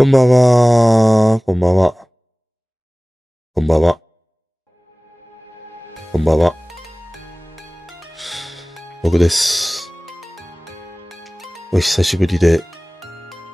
こんばんは。こんばんは。こんばんは。こんばんは。僕です。お久しぶりで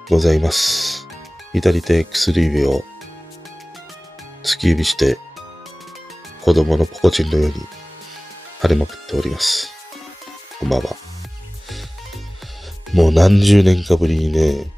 ございます。左手薬指を突き指して子供のポコチンのように腫れまくっております。こんばんは。もう何十年かぶりにね、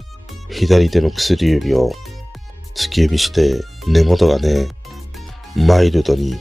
左手の薬指を突き指して根元がね、マイルドに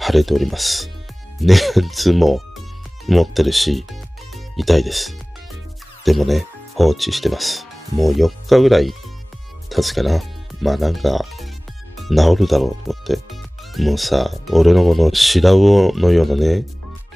腫れております。熱も持ってるし、痛いです。でもね、放置してます。もう4日ぐらい経つかな。まあなんか、治るだろうと思って。もうさ、俺のこの白魚のようなね、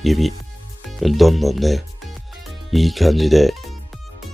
指、どんどんね、いい感じで、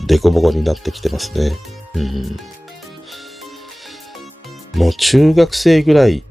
デコボコになってきてますね。うん。もう中学生ぐらい、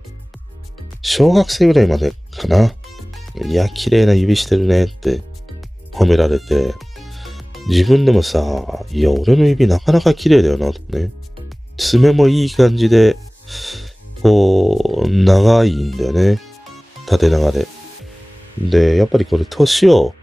小学生ぐらいまでかな。いや、綺麗な指してるねって褒められて、自分でもさ、いや、俺の指なかなか綺麗だよな、とね。爪もいい感じで、こう、長いんだよね。縦長で。で、やっぱりこれ年を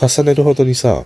重ねるほどにさ、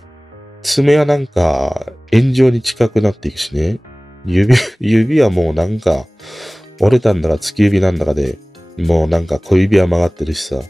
爪はなんか円状に近くなっていくしね。指、指はもうなんか折れたんだか突き指なんだかで、もうなんか小指は曲がってるしさ。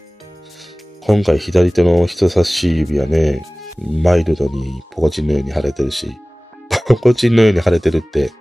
今回左手の人差し指はね、マイルドにポコチンのように腫れてるし、ポコチンのように腫れてるって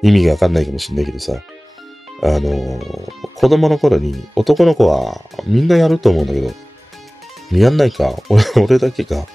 意味がわかんないかもしんないけどさ。あの子供の頃に男の子はみんなやると思うんだけど、やんないか俺、俺だけか。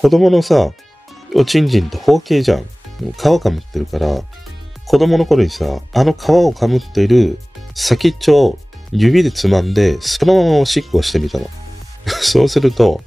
子供のさ、おちんちんって包茎じゃん。皮かむってるから、子供の頃にさ、あの皮をかむっている先っちょを指でつまんで、そのままおしっこをしてみたの。そうすると、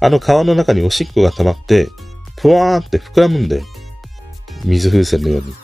あの皮の中におしっこが溜まって、ふわーって膨らむんで、水風船のように。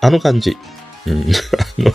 あの感じ。うん。あの、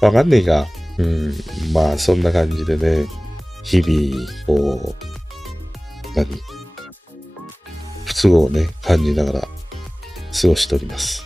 わかんねえか。うん。まあ、そんな感じでね、日々、こう、何？都合をね、感じながら過ごしております。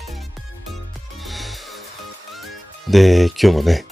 で、今日もね、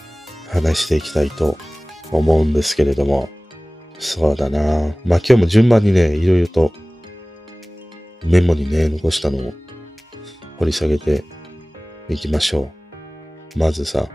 話していきたいと思うんですけれども、そうだなまあ今日も順番にね、いろいろとメモにね、残したのを掘り下げていきましょう。まずさ、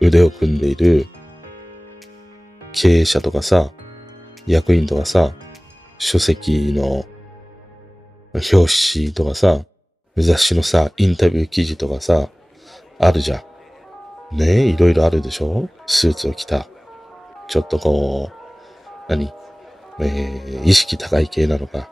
腕を組んでいる経営者とかさ、役員とかさ、書籍の表紙とかさ、雑誌のさ、インタビュー記事とかさ、あるじゃん。ねえ、いろいろあるでしょ？スーツを着た。ちょっとこう、何？えー、意識高い系なのか。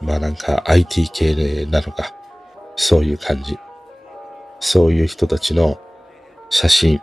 まあなんか IT 系なのか。そういう感じ。そういう人たちの写真、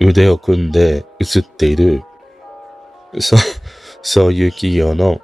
腕を組んで写っている、そう、そういう企業の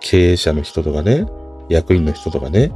経営者の人とかね、役員の人とかね、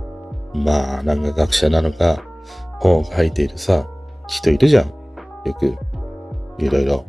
まあ、なんか学者なのか、本を書いているさ、人いるじゃん。よく、いろいろ。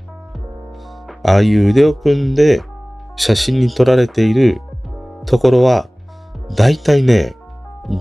ああいう腕を組んで写真に撮られているところは、大体ね、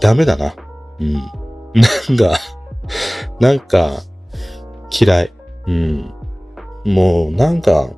ダメだな。うん。なんか、なんか、嫌い。うん。もう、なんか、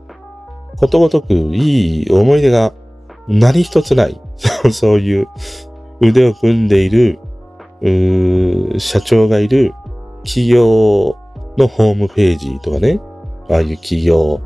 ことごとくいい思い出が何一つない。そ うそういう腕を組んでいる、うー社長がいる企業のホームページとかね、ああいう企業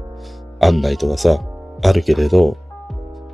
案内とかさ、あるけれど、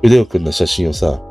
腕を組んだ写真をさ、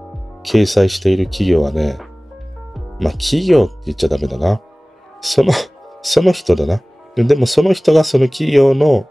掲載している企業はね、まあ企業って言っちゃダメだな。その、その人だな。でもその人がその企業の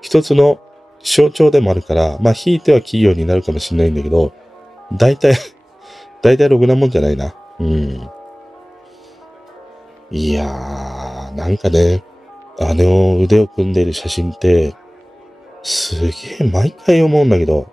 一つの象徴でもあるから、まあ、ひいては企業になるかもしれないんだけど、大体、大体ろくなもんじゃないな。うん。いやー、なんかね、あの腕を組んでいる写真って、すげえ毎回思うんだけど、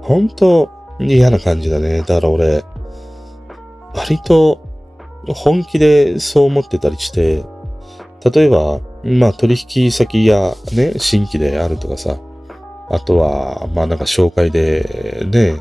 ほんと嫌な感じだね。だから俺、割と本気でそう思ってたりして、例えば、まあ取引先やね、新規であるとかさ、あとは、まあなんか紹介でね、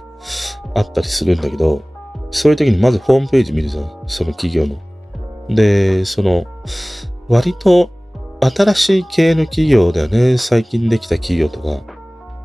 あったりするんだけど、そういう時にまずホームページ見るじゃん。その企業の。で、その、割と新しい系の企業だよね。最近できた企業とか。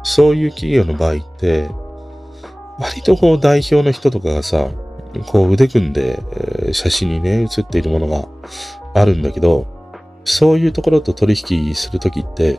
そういう企業の場合って、割とこう代表の人とかがさ、こう腕組んで写真にね、写っているものがあるんだけど、そういうところと取引するときって、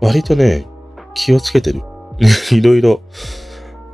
割とね、気をつけてる。いろいろ、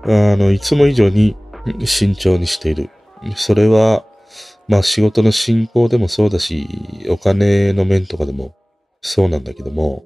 あの、いつも以上に慎重にしている。それは、まあ仕事の進行でもそうだし、お金の面とかでもそうなんだけども、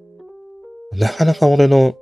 なかなか俺の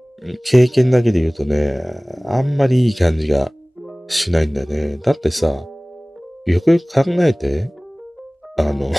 経験だけで言うとね、あんまりいい感じがしないんだよね。だってさ、よくよく考えて、あの、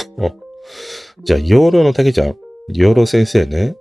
じゃあ、養老の竹ちゃん、養老先生ね、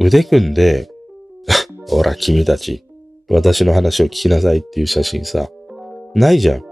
腕組んで、ほら、君たち、私の話を聞きなさいっていう写真さ、ないじゃん。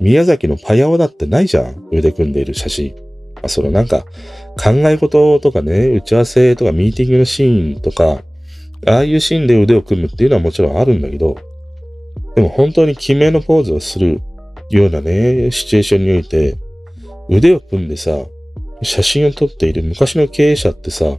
宮崎のパヤオだってないじゃん。腕組んでいる写真。まあ、そのなんか、考え事とかね、打ち合わせとかミーティングのシーンとか、ああいうシーンで腕を組むっていうのはもちろんあるんだけど、でも本当に決めのポーズをするようなね、シチュエーションにおいて、腕を組んでさ、写真を撮っている昔の経営者ってさ、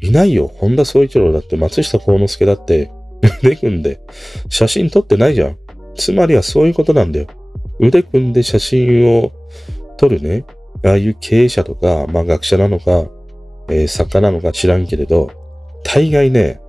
いないよ。本田宗一郎だって松下幸之助だって、腕組んで写真撮ってないじゃん。つまりはそういうことなんだよ。腕組んで写真を撮るね、ああいう経営者とか、まあ学者なのか、えー、作家なのか知らんけれど、大概ね、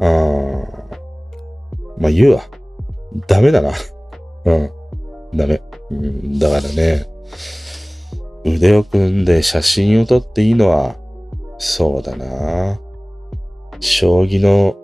あー、まあ言うわ。ダメだな。うん。ダメ。うん、だからね、腕を組んで写真を撮っていいのは、そうだな。将棋の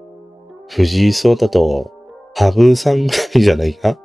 藤井聡太と羽生さんぐらいじゃないか？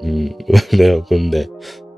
うん、腕を組んで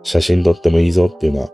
写真撮ってもいいぞっていうのは。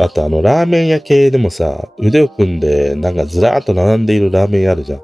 あとあの、ラーメン屋系でもさ、腕を組んでなんかずらーっと並んでいるラーメン屋あるじゃん。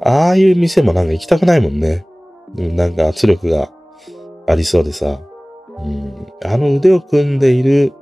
ああいう店もなんか行きたくないもんね。なんか圧力がありそうでさ。うん、あの腕を組んでいる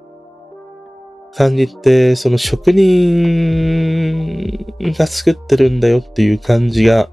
感じって、その職人が作ってるんだよっていう感じが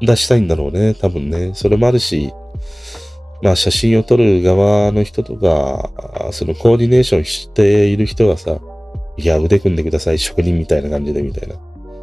出したいんだろうね。多分ね。それもあるし、まあ写真を撮る側の人とか、そのコーディネーションしている人がさ、いや、腕組んでください、職人みたいな感じで、みたいな。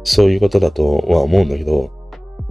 そういうことだとは思うんだけど、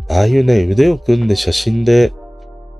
ああいうね、腕を組んで写真で、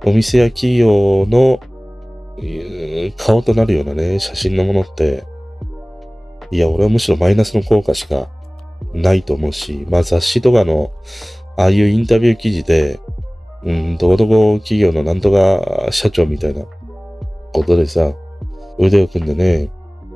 お店や企業の顔となるようなね、写真のものって、いや、俺はむしろマイナスの効果しかないと思うし、まあ雑誌とかの、ああいうインタビュー記事で、うん、どこどこ企業のなんとか社長みたいなことでさ、腕を組んでね、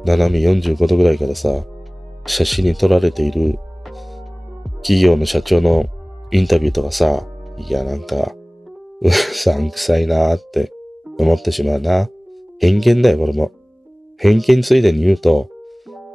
斜め45度ぐらいからさ、写真に撮られている企業の社長のインタビューとかさ、いや、なんか、うさんくさいなーって思ってしまうな。偏見だよ、これも。偏見ついでに言うと、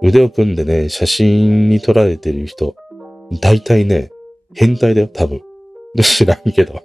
腕を組んでね、写真に撮られてる人、大体ね、変態だよ、多分。知らんけど。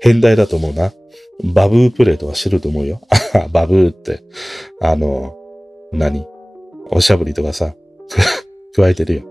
変態だと思うな。バブープレーとか知ると思うよ。バブーって。あの、何？おしゃぶりとかさ、加えてるよ。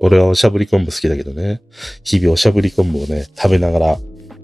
俺はおしゃぶり昆布好きだけどね。日々おしゃぶり昆布をね、食べながら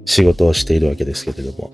仕事をしているわけですけれども。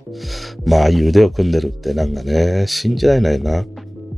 まあ、ああいう腕を組んでるってなんかね、信じられないな。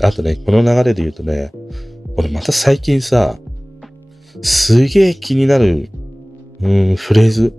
あとね、この流れで言うとね、俺また最近さ、すげえ気になる、うん、フレーズ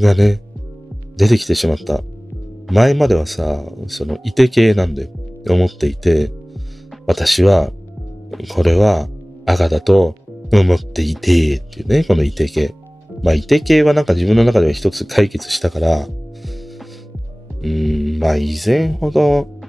がね、出てきてしまった。前まではさ、その、いて系なんで思っていて、私は、これは赤だと思っていて、っていうね、このいて系。まあ、いて系はなんか自分の中では一つ解決したから、うん、まあ、以前ほど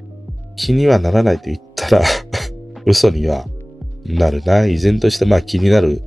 気にはならないと言ったら 嘘にはなるな。依然としてまあ気になる。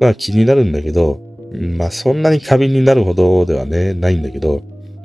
まあ気になるんだけど、まあそんなに過敏になるほどではね、ないんだけど、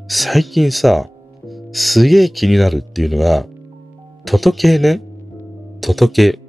最近さ、すげえ気になるっていうのが、トト系ね。トト系。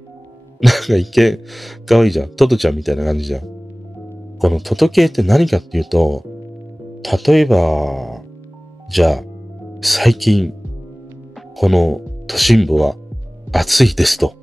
なんか一見、可愛いじゃん。トトちゃんみたいな感じじゃん。このトト系って何かっていうと、例えば、じゃあ、最近、この都心部は暑いですと。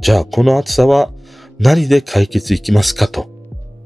じゃあ、この暑さは何で解決いきますかと。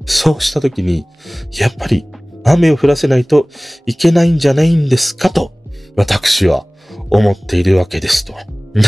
そうしたときに、やっぱり雨を降らせないといけないんじゃないんですかと、私は思っているわけですと。ね、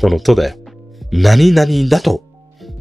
このとだよ。何々だと、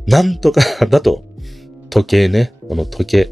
なんとかだと、時計ね、この時計。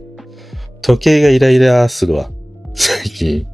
時計がイライラするわ。最近。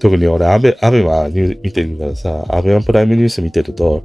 特に俺、アベ、アベマニュ見てるからさ、アベマプライムニュース見てると、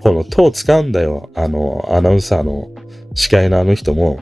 この塔使うんだよ。あの、アナウンサーの司会のあの人も、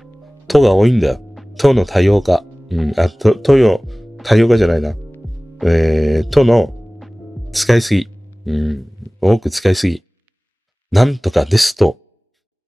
塔が多いんだよ。塔の多様化。うん、あ、と、とよ、多様化じゃないな。えー、との使いすぎ。うん、多く使いすぎ。なんとかですと、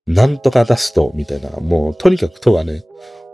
なんとか出すと、みたいな。もう、とにかくとがね、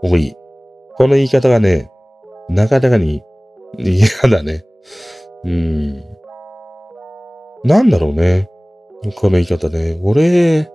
多い。この言い方がね、なかなかに嫌だね。うん。なんだろうね。この言い方ね。俺、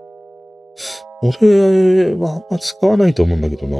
俺はあんま使わないと思うんだけどな。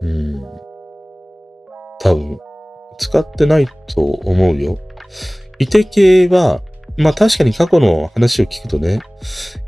うん。多分、使ってないと思うよ。いて系は、まあ確かに過去の話を聞くとね、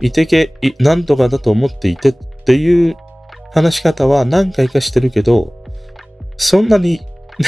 いてけ、なんとかだと思っていてっていう話し方は何回かしてるけど、そんなに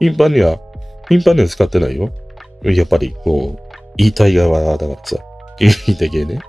頻繁には、頻繁には使ってないよ。やっぱり、こう、言いたい側だからさ、言いたい系ね。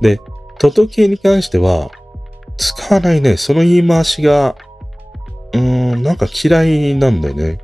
で、トト系に関しては、使わないね。その言い回しが、うーん、なんか嫌いなんだよね。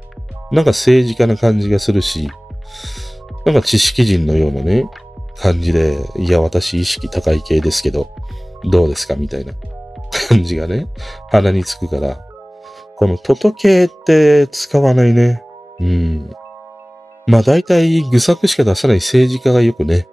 なんか政治家な感じがするし、なんか知識人のようなね、感じで、いや、私意識高い系ですけど、どうですかみたいな 感じがね、鼻につくから、このトト系って使わないね。うん。まあ大体愚作しか出さない政治家がよくね、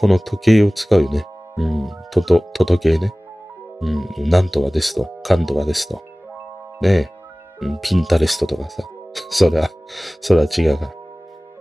この時計を使うよね。うん。トト、トト系ね。うん。なんとかですと、かんとかですと。ねえ。うん、ピンタレストとかさ。それは、それは違うから。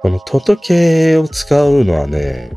このトト系を使うのはね、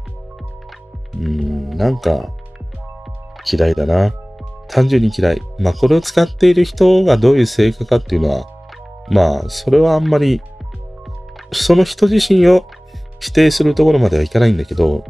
うん、なんか嫌いだな。単純に嫌い。まあこれを使っている人がどういう性格かっていうのは、まあそれはあんまり、その人自身を否定するところまではいかないんだけど、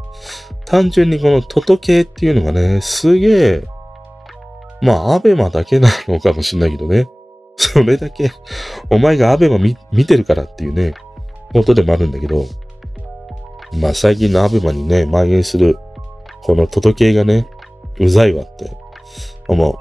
単純にこのトト系っていうのがね、すげえ、まあアベマだけなのかもしんないけどね。それだけ、お前がアベマ見てるからっていうね、ことでもあるんだけど、まあ最近のアベマにね、蔓延する、この届けがね、うざいわって思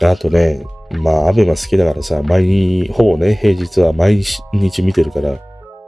う。あとね、まあアベマ好きだからさ、毎日、ほぼね、平日は毎日見てるから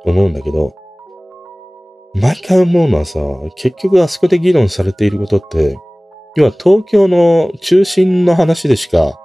思うんだけど、毎回思うのはさ、結局あそこで議論されていることって、要は東京の中心の話でしか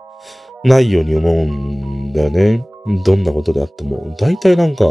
ないように思うんだよね。どんなことであっても。大体なんか、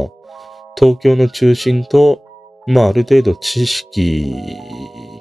東京の中心と、まあある程度知識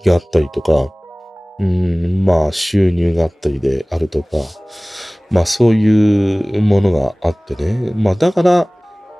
があったりとか、うん、まあ収入があったりであるとか、まあそういうものがあってね。まあだから、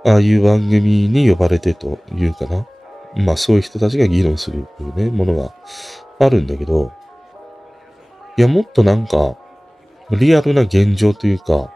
ああいう番組に呼ばれてというかな。まあそういう人たちが議論するというね、ものがあるんだけど、いやもっとなんか、リアルな現状というか、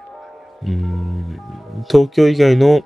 うん、東京以外の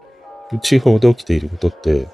地方で起きていることって、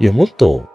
いや、もっと、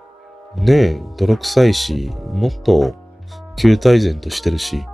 ね泥臭いし、もっと、旧体然としてるし、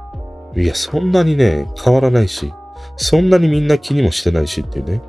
いや、そんなにね、変わらないし、そんなにみんな気にもしてないしっていうね、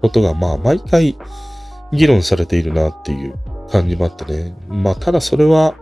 ことが、まあ、毎回、議論されているなっていう感じもあってね。まあ、ただそれは、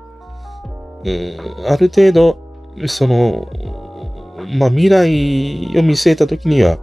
うん、ある程度、その、まあ、未来を見据えたときには、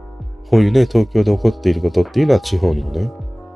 こういうね、東京で起こっていることっていうのは地方にもね、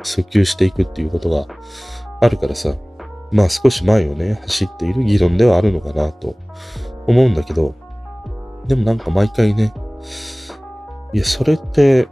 訴求していくっていうことがあるからさ、まあ少し前をね、走っている議論ではあるのかなと思うんだけど、でもなんか毎回ね、いや、それって、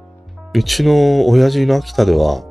うちの親父の秋田では、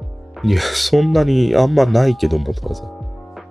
いや、そんなにあんまないけどもとかさ、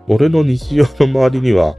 俺の日常の周りには、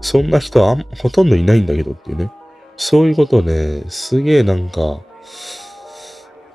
そんな人はほとんどいないんだけどっていうね。そういうことね、すげえなんか、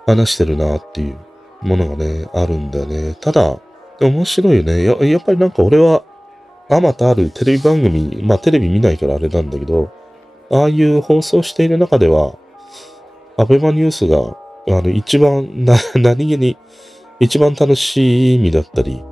話してるなっていうものがね、あるんだよね。ただ、面白いよね。ややっぱりなんか俺は、あまたあるテレビ番組、まあテレビ見ないからあれなんだけど、ああいう放送している中では、アベマニュースが、あの、一番、な、何気に、一番楽しみだったり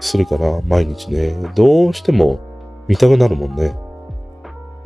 するから、毎日ね。どうしても見たくなるもんね。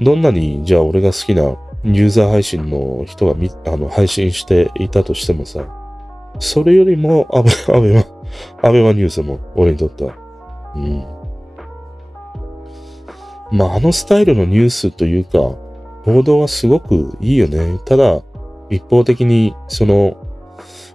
どんなに、じゃあ俺が好きなユーザー配信の人がみあの配信していたとしてもさ、それよりもアベ、アベマ、アベマニュースも俺にとっては。うん。まあ、あのスタイルのニュースというか、報道はすごくいいよね。ただ、一方的にその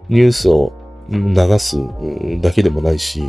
ニュースを流すだけでもないし、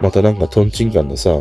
またなんかトンチンカンなさ、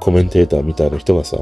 コメンテーターみたいな人がさ、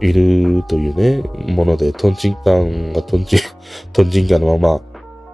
いるというね、もので、トンチンカンがトンチン、トンチンカンのまま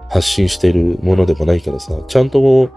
発信しているものでもないからさ、ちゃんと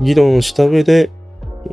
議論した上で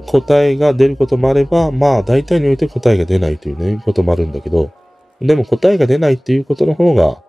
答えが出ることもあれば、まあ大体において答えが出ないというね、こともあるんだけど、でも答えが出ないっていうことの方が、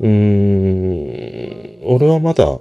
うーん、俺はまだ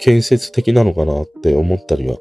建設的なのかなって思ったりは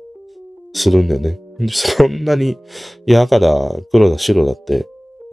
するんだよね。そんなに、いや赤だ、黒だ、白だって、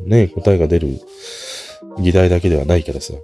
ね、答えが出る議題だけではないからさ。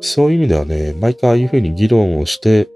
そういう意味ではね、毎回ああいうふうに議論をして、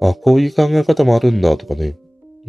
あ、こういう考え方もあるんだとかね、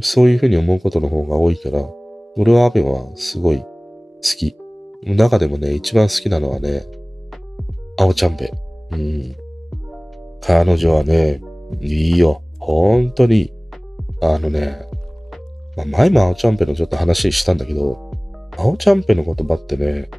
そういうふうに思うことの方が多いから、俺はアベはすごい好き。中でもね、一番好きなのはね、青ちゃんべ。うん。彼女はね、いいよ。本当に。あのね、まあ、前も青ちゃんぺのちょっと話したんだけど、青ちゃんぺの言葉ってね、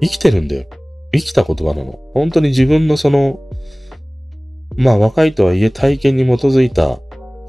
生きてるんだよ。生きた言葉なの。本当に自分のその、まあ若いとはいえ体験に基づいた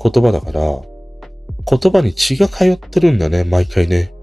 言葉だから、言葉に血が通ってるんだね、毎回ね。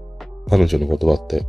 彼女の言葉って。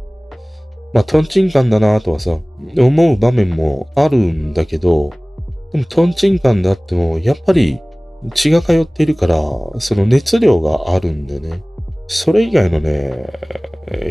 まあ、トンチンカンだなとはさ、思う場面もあるんだけど、でもトンチンカンであっても、やっぱり血が通っているから、その熱量があるんだよね。それ以外のね、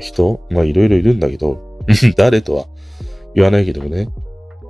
人、まあいろいろいるんだけど、誰とは言わないけどもね。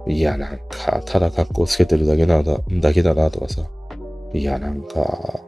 いや、なんか、ただ格好つけてるだけなだ、だけだなとかさ。いや、なんか、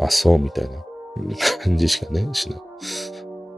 あ、そうみたいな 感じしかね、しない。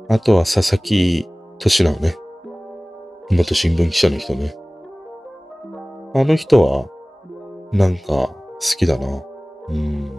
あとは佐々木俊直ね。元新聞記者の人ね。あの人は、なんか、好きだな。うん。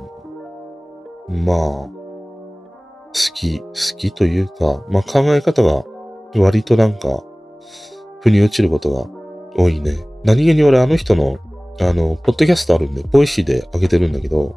まあ、好き、好きというか、まあ考え方が割となんか、腑に落ちることが多いね。何気に俺あの人の、あの、ポッドキャストあるんで、ボイシーで上げてるんだけど、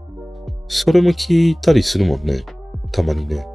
それも聞いたりするもんね。たまにね。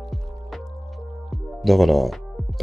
だから、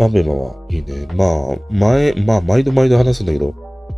アベマはいいね。まあ、前、まあ、毎度毎度話すんだけど、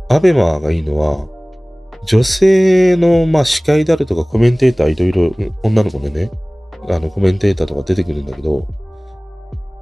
アベマがいいのは、女性の、まあ、司会であるとかコメンテーターいろいろ、女の子でね、あの、コメンテーターとか出てくるんだけど、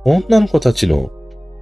女の子たちの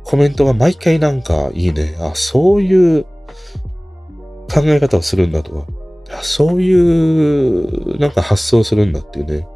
コメントが毎回なんかいいね。あ、そういう考え方をするんだとか、そういうなんか発想するんだっていうね。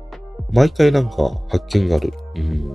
毎回なんか発見がある。うん。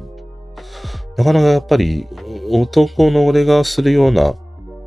なかなかやっぱり男の俺がするような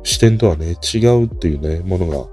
視点とはね、違うっていうね、ものが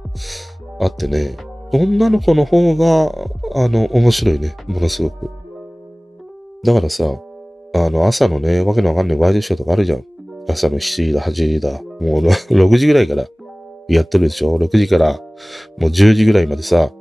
あってね、女の子の方が、あの、面白いね、ものすごく。だからさ、あの、朝のね、わけのわかんないワイドショーとかあるじゃん。朝の7時だ、8時だ、もう 6時ぐらいからやってるでしょ ?6 時からもう10時ぐらいまでさ、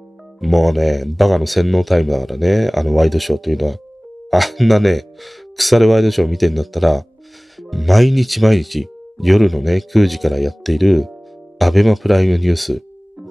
もうね、バカの洗脳タイムだからね、あのワイドショーというのは。あんなね、腐るワイドショー見てんだったら、毎日毎日夜のね、9時からやっているアベマプライムニュース。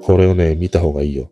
これをね、見た方がいいよ。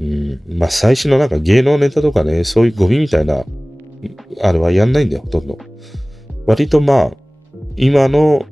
うん。まあ、最初のなんか芸能ネタとかね、そういうゴミみたいな、あれはやんないんだよ、ほとんど。割とまあ、今の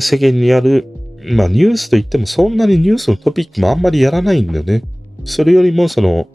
世間にある、まあニュースといってもそんなにニュースのトピックもあんまりやらないんだよね。それよりもその、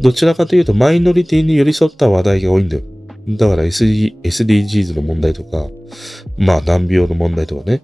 どちらかというとマイノリティに寄り添った話題が多いんだよ。だから SD SDGs の問題とか、まあ難病の問題とかね。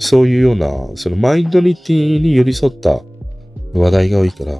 そういうような、そのマイノリティに寄り添った話題が多いから、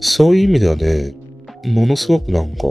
そういう意味ではね、ものすごくなんか、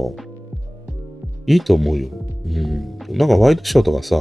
いいと思うよ。うん。なんかワイドショーとかさ、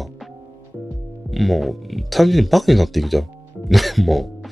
もう単純にバカになっていくじゃん。も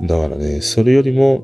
う。だからね、それよりも、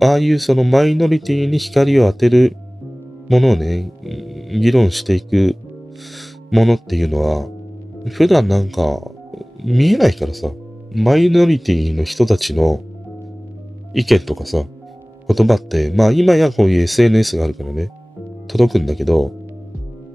ああいうそのマイノリティに光を当てるものをね、議論していくものっていうのは、普段なんか見えないからさ、マイノリティの人たちの意見とかさ、言葉って、まあ今やこういう SNS があるからね、届くんだけど、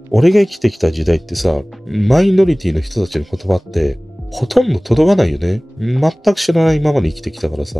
俺が生きてきた時代ってさ、マイノリティの人たちの言葉って、ほとんど届かないよね。全く知らないままに生きてきたからさ、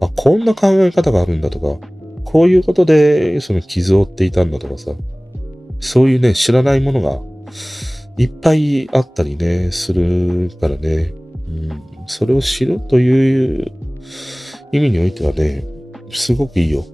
あ、こんな考え方があるんだとか、こういうことで、その傷を負っていたんだとかさ、そういうね、知らないものがいっぱいあったりね、するからね。うん、それを知るという意味においてはね、すごくいいよ。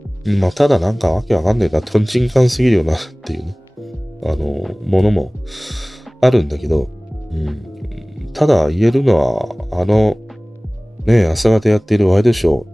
まあ、ただなんかわけわかんないな、トンチンカンすぎるよなっていうね、あの、ものもあるんだけど、うん、ただ言えるのは、あの、ね、朝方やっているワイドショ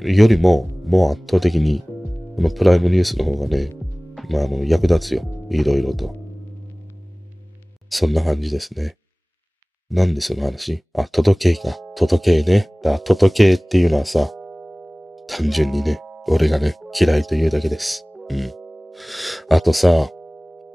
ーよりも、もう圧倒的に、このプライムニュースの方がね、まあ、あの、役立つよ。いろいろと。そんな感じですね。なんでその話？あ、届けか。届けね。だ、届けっていうのはさ、単純にね、俺がね、嫌いというだけです。うん。あとさ、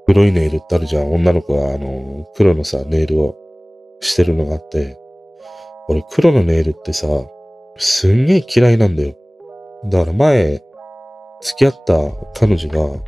黒いネイルってあるじゃん。女の子は、あの、黒のさ、ネイルをしてるのがあって、俺黒のネイルってさ、すんげえ嫌いなんだよ。だから前、付き合った彼女が、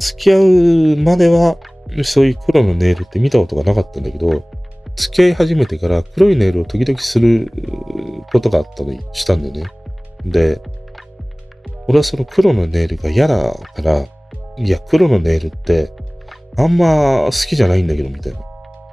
付き合うまでは、そういう黒のネイルって見たことがなかったんだけど、付き合い始めてから黒いネイルを時々することがあったりしたんだよね。で、俺はその黒のネイルが嫌だから、いや、黒のネイルってあんま好きじゃないんだけど、みたいな。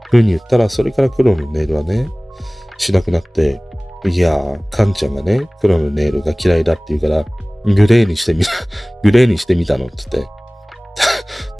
ふうに言ったら、それから黒のネイルはね、しなくなって、いやー、カンちゃんがね、黒のネイルが嫌いだって言うから、グレーにしてみた、グレーにしてみたのって言って、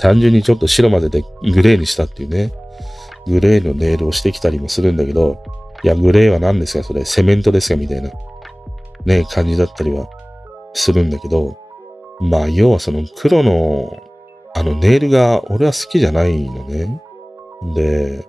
単純にちょっと白まででグレーにしたっていうね、グレーのネイルをしてきたりもするんだけど、いや、グレーは何ですか？それ、セメントですか？みたいな、ね、感じだったりはするんだけど、まあ、要はその黒の、あのネイルが俺は好きじゃないのね。で、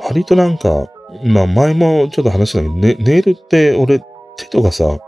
割となんか、まあ前もちょっと話したけど、ね、ネイルって俺手とかさ、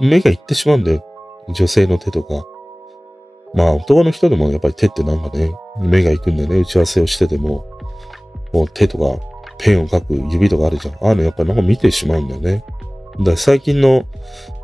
目がいってしまうんだよ。女性の手とか。まあ男の人でもやっぱり手ってなんかね、目が行くんだよね。打ち合わせをしてても、もう手とかペンを書く指とかあるじゃん。ああいうのやっぱりなんか見てしまうんだよね。だから最近の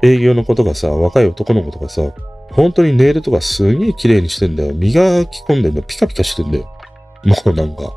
営業の子とかさ、若い男の子とかさ、本当にネイルとかすげえ綺麗にしてんだよ。磨き込んでんだよ。ピカピカしてんだよ。もうなんか、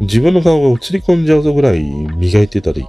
自分の顔が映り込んじゃうぞぐらい磨いてたり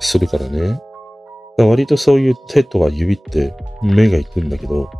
するからね。割とそういう手とか指って目が行くんだけど、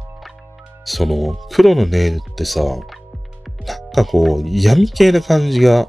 その黒のネイルってさ、なんかこう闇系な感じが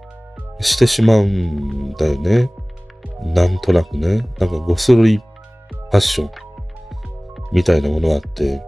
してしまうんだよね。なんとなくね。なんかゴスロリファッションみたいなものがあって、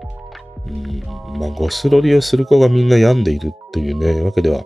うん、まあゴスロリをする子がみんな病んでいるっていうね、わけでは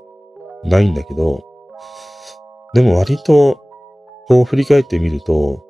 ないんだけど、でも割とこう振り返ってみると、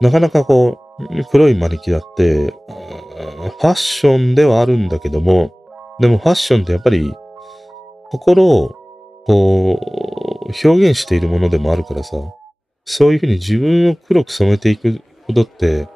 なかなかこう、黒いマニキュアって、ファッションではあるんだけども、でもファッションってやっぱり、心を、こう、表現しているものでもあるからさ、そういうふうに自分を黒く染めていくことって、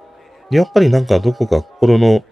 やっぱりなんかどこか心の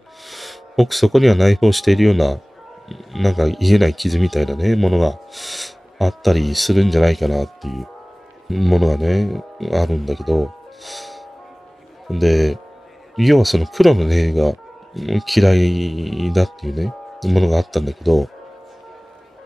奥底には内包しているような、なんか言えない傷みたいなね、ものがあったりするんじゃないかなっていうものがね、あるんだけど、で、要はその黒のネイルが嫌いだっていうね、ものがあったんだけど、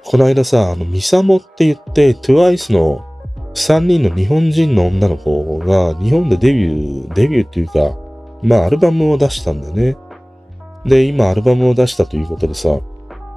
この間さ、あの、ミサモって言って、トゥワイスの3人の日本人の女の子が日本でデビュー、デビューっていうか、まあアルバムを出したんだよね。で、今アルバムを出したということでさ、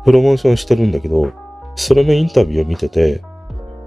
プロモーションしてるんだけど、それのインタビューを見てて、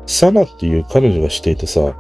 サナっていう彼女がしていてさ、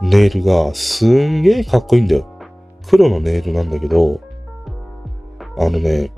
ネイルがすんげえかっこいいんだよ。黒のネイルなんだけど、あのね、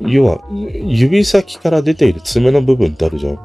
要は、指先から出ている爪の部分ってあるじゃん。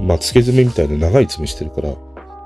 まあ、付け爪みたいな長い爪してるから、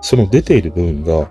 その出ている部分が、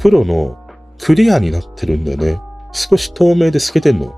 黒のクリアになってるんだよね。少し透明で透けてんの。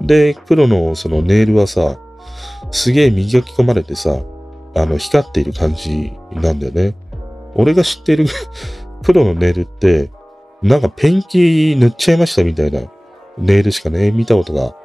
で、黒のそのネイルはさ、すげえ磨き込まれてさ、あの、光っている感じなんだよね。俺が知っている 黒のネイルって、なんかペンキ塗っちゃいましたみたいなネイルしかね、見たことが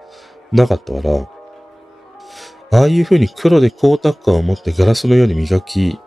なかったから、ああいう風に黒で光沢感を持ってガラスのように磨き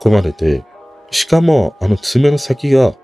込まれて、しかもあの爪の先が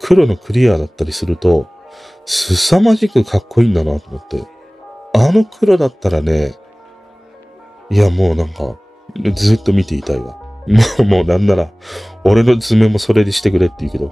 黒のクリアだったりすると、凄まじくかっこいいんだなと思って。あの黒だったらね、いやもうなんか、ずっと見ていたいわ。もう、もうなんなら、俺の爪もそれにしてくれって言うけど、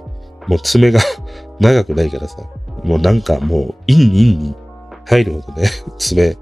もう爪が 長くないからさ、もうなんかもう、インインに入るほどね、爪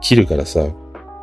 切るからさ、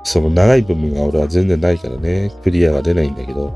その長い部分が俺は全然ないからね、クリアが出ないんだけど、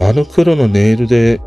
あの黒のネイルで、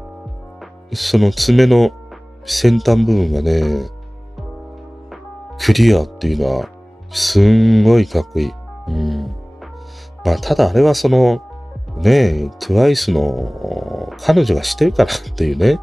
その爪の先端部分がね、クリアっていうのは、すんごいかっこいい。うん。まあ、ただあれはその、ねえ、TWICE の彼女がしてるからっていうね、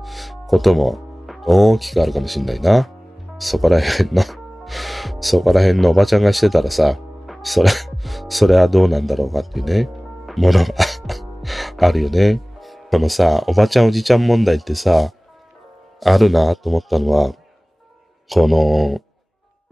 ことも大きくあるかもしんないな。そこら辺の そこら辺のおばちゃんがしてたらさ、それ、それはどうなんだろうかっていうね、ものが あるよね。このさ、おばちゃんおじちゃん問題ってさ、あるなと思ったのは、この、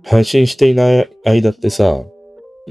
配信していない間ってさ、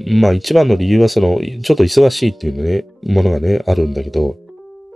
まあ一番の理由はその、ちょっと忙しいっていうね、ものがね、あるんだけど、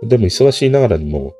でも忙しいながらにも、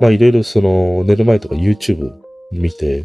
まあいろいろその、寝る前とか YouTube 見て、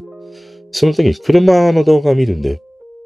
その時に車の動画を見るんで、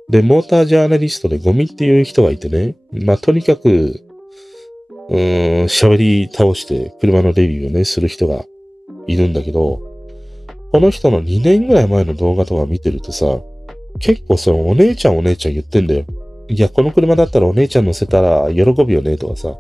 で、モータージャーナリストでゴミっていう人がいてね、まあとにかく、うーん、喋り倒して車のレビューをね、する人がいるんだけど、この人の2年ぐらい前の動画とか見てるとさ、結構そのお姉ちゃんお姉ちゃん言ってんだよ。いや、この車だったらお姉ちゃん乗せたら喜ぶよねとかさ、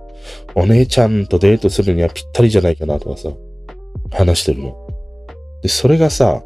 お姉ちゃんとデートするにはぴったりじゃないかなとかさ、話してるの。で、それがさ、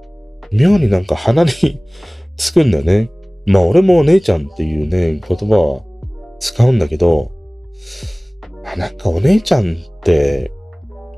妙になんか鼻に つくんだよね。まあ俺もお姉ちゃんっていうね、言葉は使うんだけど、なんかお姉ちゃんって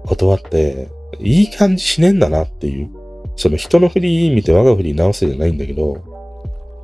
言葉っていい感じしねえんだなっていう。その人の振り見て我が振り直せじゃないんだけど、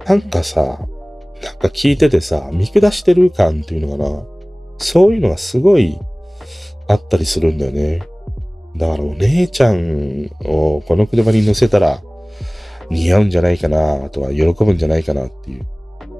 なんかさ、なんか聞いててさ、見下してる感っていうのかな。そういうのがすごいあったりするんだよね。だからお姉ちゃんをこの車に乗せたら似合うんじゃないかなあとか喜ぶんじゃないかなっていう。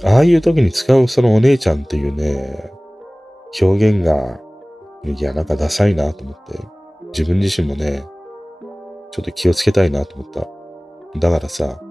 ああいう時に使うそのお姉ちゃんっていうね、表現が、いや、なんかダサいなと思って、自分自身もね、ちょっと気をつけたいなと思った。だからさ、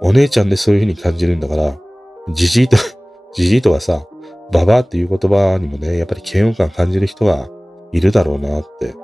お姉ちゃんでそういう風に感じるんだから、じじいと、じじいとかさ、ババアっていう言葉にもね、やっぱり嫌悪感感じる人がいるだろうなって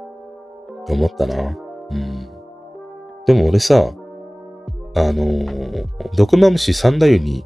思ったな。うん。でも俺さ、あの、毒マムシ三太夫に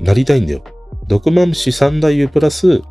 なりたいんだよ。毒マムシ三太夫プラス、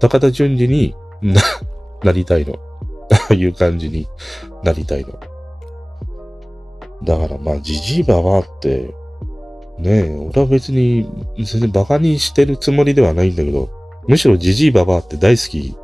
高田純次にな、なりたいの。あ あいう感じになりたいの。だからまあ、じじいばばって、ねえ、俺は別に全然バカにしてるつもりではないんだけど、むしろじじいばばって大好き。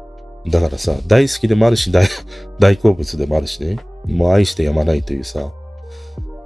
だからさ、大好きでもあるし、大、大好物でもあるしね。もう愛してやまないというさ、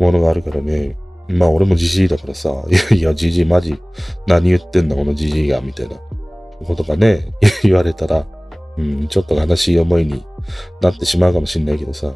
ものがあるからね。まあ俺もじじいだからさ、いやいや、じじいマジ、何言ってんだこのじじいが、みたいなことがね、言われたら、うん、ちょっと悲しい思いになってしまうかもしんないけどさ。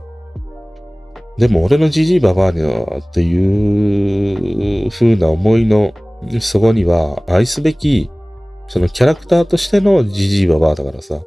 でも俺のじじいばばあにはっていう風な思いのそこには愛すべきそのキャラクターとしてのじじいばばあだからさ、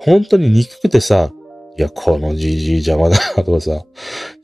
本当に憎くてさ、いや、このじじい邪魔だなとかさ、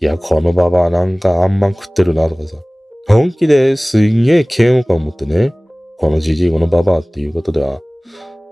いや、このばばあなんかあんまん食ってるなとかさ、本気ですんげえ嫌悪感を持ってね、このじじいこのばばあっていうことでは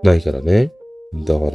ないからね。だから、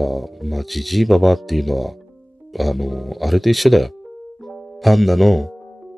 まあ、じじいばばあっていうのは、あの、あれと一緒だよ。パンダの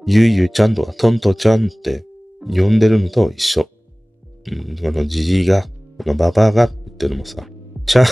ゆいゆちゃんとかトントちゃんって呼んでるのと一緒。うん、このじじいが、このババアがって言ってるのもさ、ちゃん、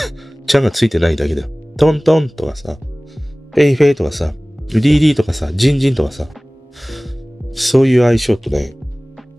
ちゃんがついてないだけだよ。トントンとかさ、フェイフェイとかさ、リーリーとかさ、ジンジンとかさ、そういう愛称とね、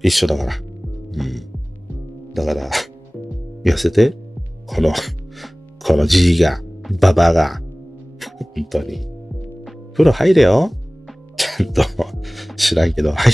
一緒だから。うん。だから、痩せて、この、このじいが、ババアが、本当に。風呂入れよ。ちゃんと、知らんけど、入、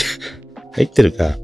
入ってるか。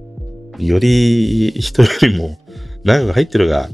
より、人よりも、長く入ってるが、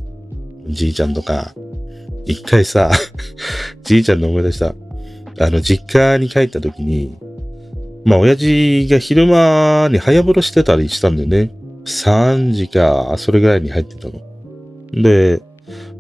じいちゃんとか、一回さ、じいちゃんの思い出した。あの、実家に帰った時に、まあ、親父が昼間に早風呂してたりしたんだよね。3時か、それぐらいに入ってたの。で、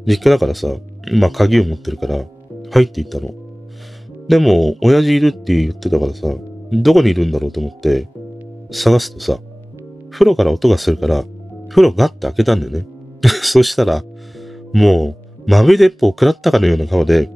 実家だからさ、まあ、鍵を持ってるから、入っていったの。でも、親父いるって言ってたからさ、どこにいるんだろうと思って、探すとさ、風呂から音がするから、風呂ガッて開けたんだよね。そしたら、もう、豆鉄砲を食らったかのような顔で、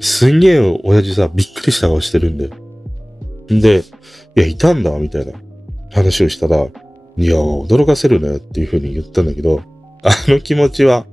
すんげえ親父さ、びっくりした顔してるんで。で、いや、いたんだ、みたいな話をしたら、いや、驚かせるねっていう風に言ったんだけど、あの気持ちは、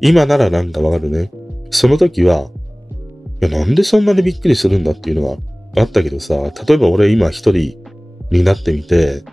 今ならなんかわかるね。その時は、いや、なんでそんなにびっくりするんだっていうのがあったけどさ、例えば俺今一人になってみて、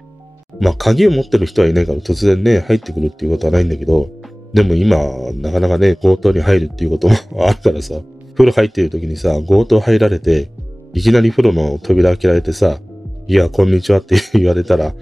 まあ鍵を持ってる人はいないから突然ね、入ってくるっていうことはないんだけど、でも今、なかなかね、強盗に入るっていうこともあるからさ、風呂入ってる時にさ、強盗入られて、いきなり風呂の扉開けられてさ、いや、こんにちはって 言われたら、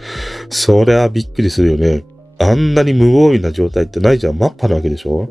そりゃびっくりするよね。あんなに無防備な状態ってないじゃん。マッパなわけでしょ？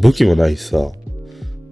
武器もないしさ、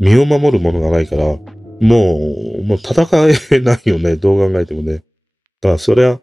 身を守るものがないから、もう、もう戦えないよね。どう考えてもね。だからそれは、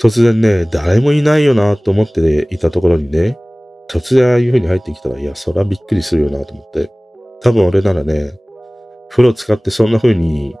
突然ね、誰もいないよなと思っていたところにね、突然ああいう風に入ってきたら、いや、そりゃびっくりするよなと思って。多分俺ならね、風呂使ってそんな風に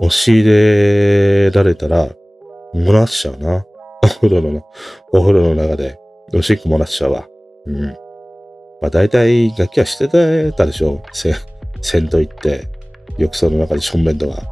押し入れられたら、漏らしちゃうな。お風呂の、お風呂の中で、おしっこ漏らしちゃうわ。うん。まあ大体楽器はしてたでしょ。せ、せんと行って、浴槽の中で正面とか。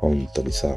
本当にさ。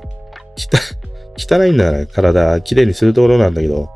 汚、いんだから体きれいにするところなんだけど、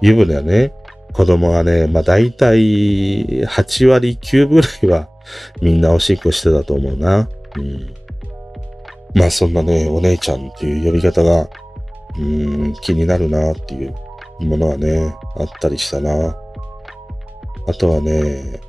湯船はね、子供はね、まあ大体8割9分ぐらいはみんなおしっこしてたと思うな。うん。まあそんなね、お姉ちゃんっていう呼び方が、うーん、気になるなっていうものはね、あったりしたな。あとはね、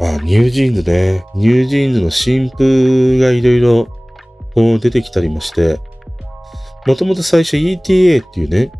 あ、ニュージーンズね。ニュージーンズの新譜がいろいろ出てきたりもして、もともと最初 ETA っていうね、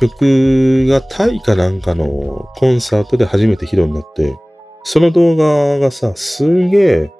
曲がタイかなんかのコンサートで初めて披露になって、その動画がさ、すんげえ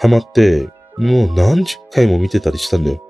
ハマって、もう何十回も見てたりしたんだよ。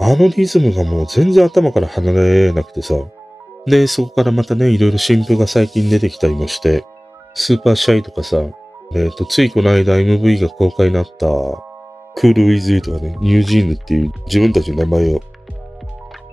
あのリズムがもう全然頭から離れなくてさ。で、そこからまたね、いろいろ新譜が最近出てきたりもして、スーパーシャイとかさ、えっ、ー、と、ついこの間 MV が公開になった、クールウィズイとかね、ニュージーヌっていう自分たちの名前を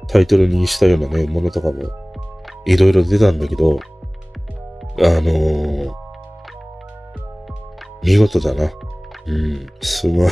タイトルにしたようなね、ものとかも、いろいろ出たんだけど、あのー、見事だな。うん、すごい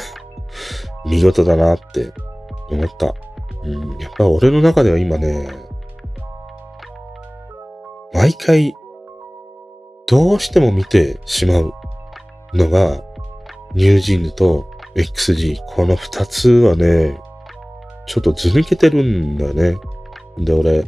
見事だなって思った。うん、やっぱ俺の中では今ね、毎回、どうしても見てしまうのが、ニュージーヌと XG。この二つはね、ちょっとず抜けてるんだよね。で、俺、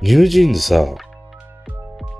ニュージーンズさ、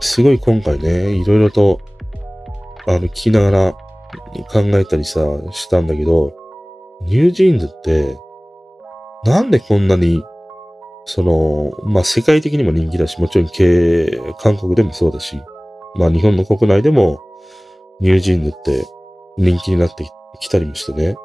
すごい今回ね、いろいろと、あの、聞きながら考えたりさ、したんだけど、ニュージーンズって、なんでこんなに、その、まあ、世界的にも人気だし、もちろんけ、韓国でもそうだし、まあ、日本の国内でも、ニュージーンズって人気になってきたりもしてね。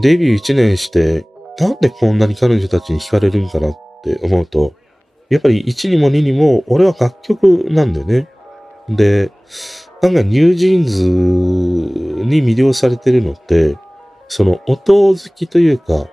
デビュー1年して、なんでこんなに彼女たちに惹かれるんかなって思うと、やっぱり1にも2にも、俺は楽曲なんだよね。で、案外ニュージーンズに魅了されてるのって、その音好きというか、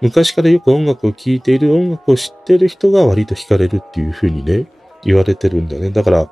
昔からよく音楽を聴いている音楽を知ってる人が割と惹かれるっていう風にね、言われてるんだよね。だから、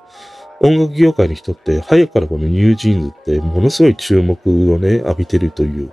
音楽業界の人って早くからこのニュージーンズってものすごい注目をね、浴びてるという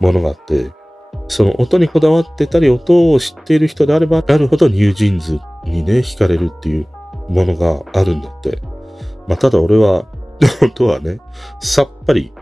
ものがあって、その音にこだわってたり、音を知っている人であればあるほどニュージーンズにね、惹かれるっていうものがあるんだって。まあ、ただ俺は、音はね、さっぱり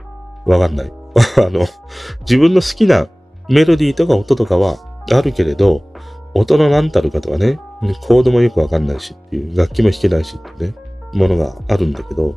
わかんない。あの、自分の好きなメロディーとか音とかはあるけれど、音の何たるかとかね、コードもよくわかんないしっていう、楽器も弾けないしってね、ものがあるんだけど、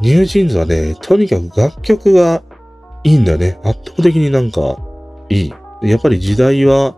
ニュージーンズはね、とにかく楽曲がいいんだよね。圧倒的になんかいい。やっぱり時代は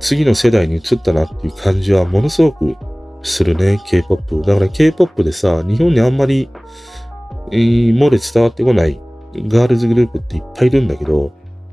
次の世代に移ったなっていう感じはものすごくするね、K-POP。だから K-POP でさ、日本にあんまり、えー、漏れ伝わってこないガールズグループっていっぱいいるんだけど、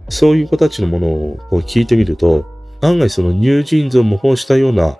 そういう子たちのものをこう聞いてみると、案外そのニュージーンズを模倣したような、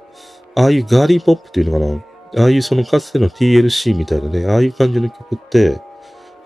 ああいうガーリーポップっていうのかな、ああいうそのかつての TLC みたいなね、ああいう感じの曲って、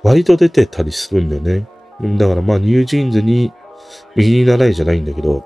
割と出てたりするんだよね。だからまあニュージーンズに右に倣いじゃないんだけど、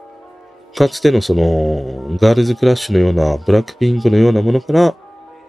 かつてのそのガールズクラッシュのようなブラックピンクのようなものから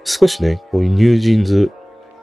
少しね、こういうニュージーンズ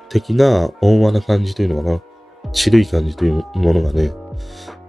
的な温和な感じというのかな、チルい感じというものがね、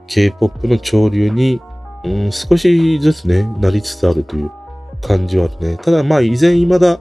K-POP の潮流に、うん、少しずつね、なりつつあるという感じはあるね。ただまあ依然未だ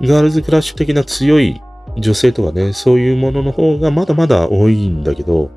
ガールズクラッシュ的な強い女性とかね、そういうものの方がまだまだ多いんだけど、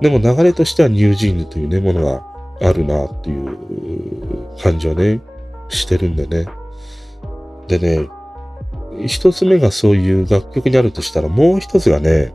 でも流れとしてはニュージーンズというね、ものがあるなっていう感じはね、してるんでね。でね、一つ目がそういう楽曲にあるとしたら、もう一つがね、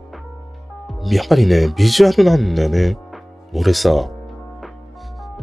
やっぱりね、ビジュアルなんだよね。俺さ、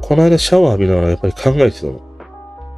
この間シャワー浴びながらやっぱり考えてたの。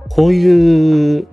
こういう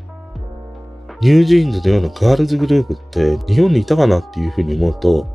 ニュージーンズのようなガールズグループって日本にいたかなっていうふうに思うと、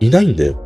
いないんだよ。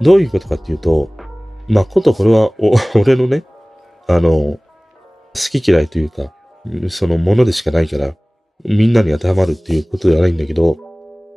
どういうことかっていうと、まあ、ことこれは 俺のね、あの、好き嫌いというか、そのものでしかないから、みんなに当てはまるっていうことではないんだけど、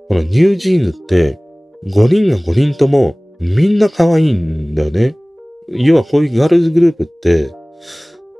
このニュージーンズって5人が5人ともみんな可愛いんだよね。要はこういうガールズグループって、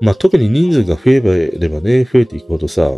まあ、特に人数が増えればね、増えていくほどさ、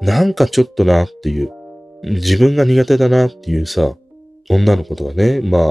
なんかちょっとなっていう、自分が苦手だなっていうさ、女の子とかね、まあ、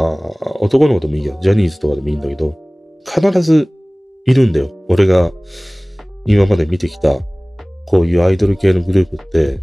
男の子でもいいや、ジャニーズとかでもいいんだけど、必ずいるんだよ。俺が今まで見てきた、こういうアイドル系のグループって、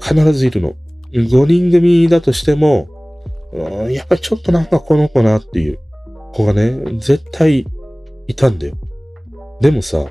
必ずいるの。5人組だとしても、やっぱりちょっとなんかこの子なっていう子がね、絶対いたんだよ。でもさ、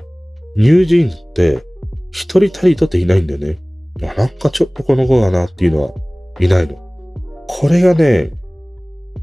ニュージーンズって一人たりとっていないんだよね。なんかちょっとこの子がなっていうのはいないの。これがね、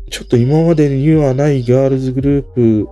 ちょっと今までにはないガールズグループ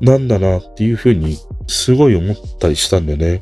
なんだなっていうふうにすごい思ったりしたんだよね。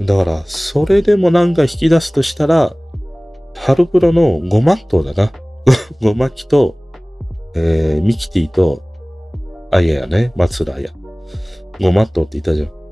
だから、それでもなんか引き出すとしたら、ハルプロのゴマットだな。ゴマキと、えー、ミキティと、あややね、松浦や。ゴマットって言ったじゃん。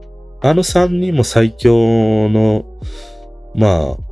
あの三人も最強の、まあ、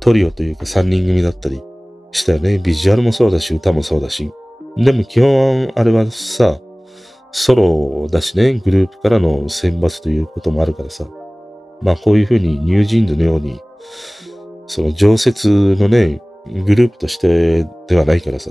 トリオというか三人組だったりしたよね。ビジュアルもそうだし、歌もそうだし。でも基本、あれはさ、ソロだしね、グループからの選抜ということもあるからさ。まあこういうふうにニュージーンズのように、その常設のね、グループとしてではないからさ。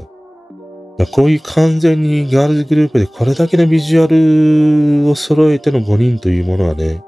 こういう完全にガールズグループでこれだけのビジュアルを揃えての5人というものはね、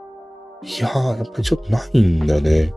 いやー、やっぱりちょっとないんだね。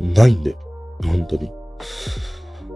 ないんだよ。本当に。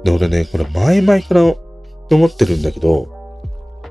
で、俺ね、これ前々から思ってるんだけど、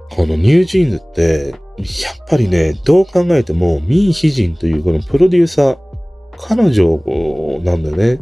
このニュージーンズって、やっぱりね、どう考えても、ミン・ヒジンというこのプロデューサー、彼女なんだよね。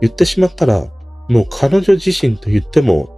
言ってしまったら、もう彼女自身と言っても、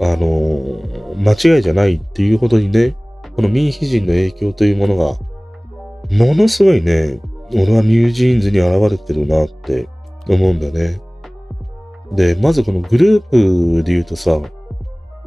あの間違いじゃないっていうほどにね、このミン・ヒジンの影響というものが、ものすごいね、俺はニュージーンズに現れてるなって思うんだよね。で、まずこのグループで言うとさ、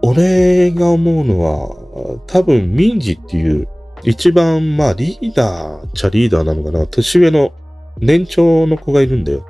俺が思うのは、多分民事っていう一番まあリーダーっちゃリーダーなのかな。年上の年長の子がいるんだよ。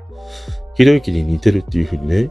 ひろゆきに似てるっていう風にね、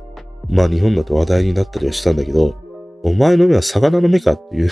まあ日本だと話題になったりはしたんだけど、お前の目は魚の目かっていう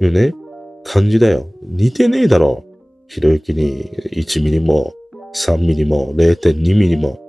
いうね、感じだよ。似てねえだろ。ひろゆきに1ミリも3ミリも0.2ミリも。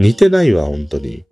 似てないわ、本当に。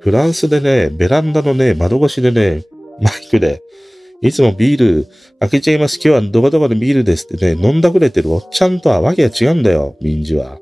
フランスでね、ベランダのね、窓越しでね、マイクで、いつもビール開けちゃいます。今日はどこどこでビールですってね、飲んだくれてるおっちゃんとはわけが違うんだよ、民事は。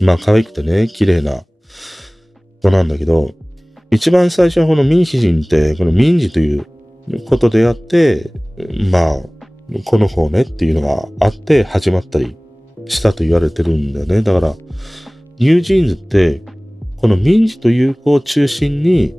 まあ可愛くてね、綺麗な子なんだけど、一番最初はこの民主人って、この民事ということであって、まあ、この子ねっていうのがあって始まったりしたと言われてるんだよね。だから、ニュージーンズって、このミンジと友好を中心に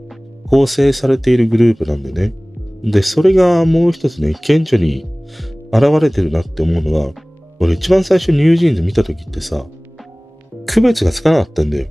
構成されているグループなんでね。で、それがもう一つね、顕著に現れてるなって思うのが、俺一番最初ニュージーンズ見た時ってさ、区別がつかなかったんだよ。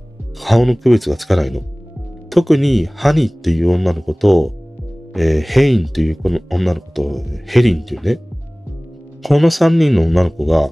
顔の区別がつかないの。特にハニーっていう女の子と、えー、ヘインというこの女の子とヘリンっていうね、この三人の女の子が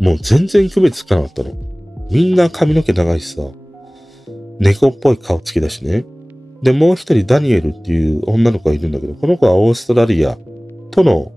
もう全然区別つかなかったの。みんな髪の毛長いしさ、猫っぽい顔つきだしね。で、もう一人ダニエルっていう女の子がいるんだけど、この子はオーストラリアとの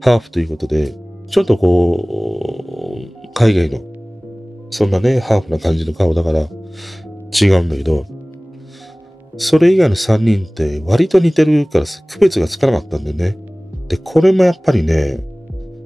ハーフということで、ちょっとこう、海外の、そんなね、ハーフな感じの顔だから違うんだけど、それ以外の3人って割と似てるから区別がつかなかったんだよね。で、これもやっぱりね、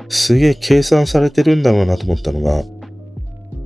すげえ計算されてるんだろうなと思ったのが、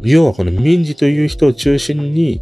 要はこの民事という人を中心に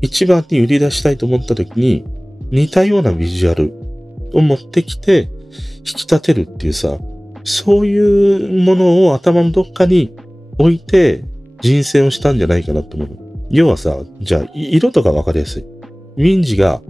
一番に売り出したいと思った時に似たようなビジュアルを持ってきて引き立てるっていうさ、そういうものを頭のどっかに置いて人選をしたんじゃないかなと思う。要はさ、じゃあ、色とかわかりやすい。民事が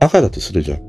赤だとするじゃん。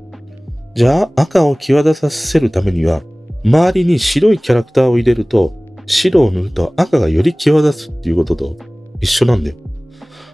じゃあ、赤を際立たせるためには、周りに白いキャラクターを入れると、白を塗ると赤がより際立つっていうことと一緒なんだよ。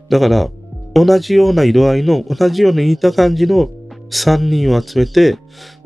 だから、同じような色合いの、同じような似た感じの3人を集めて、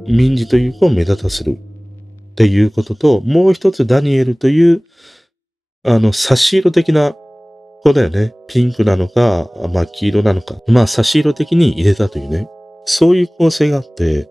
民事という子を目立たせる。っていうことと、もう一つダニエルという、あの、差し色的な子だよね。ピンクなのか、まあ黄色なのか。まあ差し色的に入れたというね。そういう構成があって、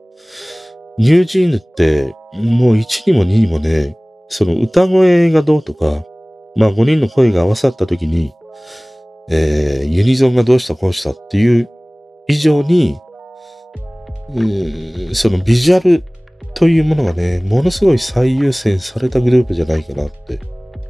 ニュージーンズって、もう1にも2にもね、その歌声がどうとか、まあ5人の声が合わさった時に、えー、ユニゾンがどうしたこうしたっていう以上に、そのビジュアルというものがね、ものすごい最優先されたグループじゃないかなって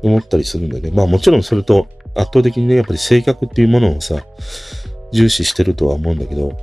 思ったりするんだよね。まあもちろんそれと圧倒的にね、やっぱり性格っていうものをさ、重視してるとは思うんだけど、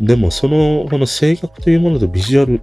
でもその、この性格というものとビジュアル、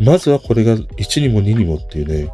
まずはこれが1にも2にもっていうね、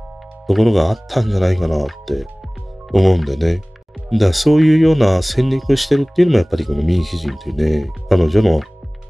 ところがあったんじゃないかなって思うんだよね。だそういうような戦略をしてるっていうのもやっぱりこのミン・ヒジンというね、彼女の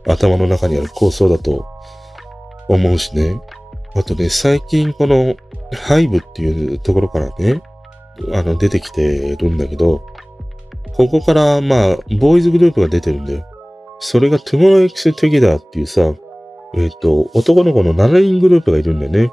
頭の中にある構想だと思うしね。あとね、最近このハイブっていうところからね、あの出てきてるんだけど、ここからまあ、ボーイズグループが出てるんだよ。それが TOMORROW X TOGETHER っていうさ、えっ、と、男の子の7人グループがいるんだよね。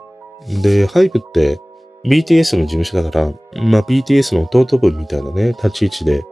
で、ハイブって BTS の事務所だから、まあ BTS の弟分みたいなね、立ち位置で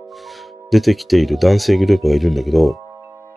出てきている男性グループがいるんだけど、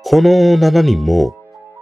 この7人も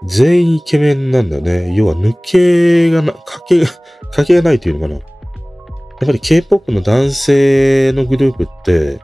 全員イケメンなんだよね。要は抜けがな、かけが、かけがないというのかな。やっぱり K-POP の男性のグループって、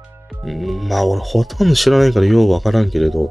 まあ俺ほとんど知らないからようわからんけれど、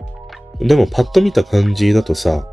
でもパッと見た感じだとさ、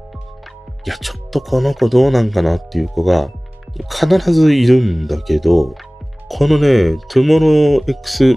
いやちょっとこの子どうなんかなっていう子が必ずいるんだけど、このね、Tomorrow X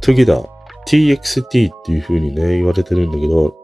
Together TXT っていう風にね、言われてるんだけど、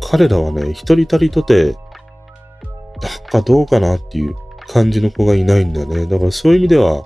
彼らはね、一人たりとて、なんかどうかなっていう感じの子がいないんだね。だからそういう意味では、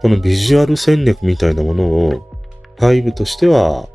このビジュアル戦略みたいなものを、ハイブとしては、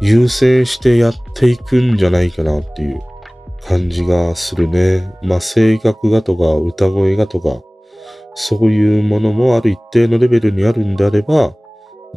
優先してやっていくんじゃないかなっていう感じがするね。まあ、性格がとか、歌声がとか、そういうものもある一定のレベルにあるんであれば、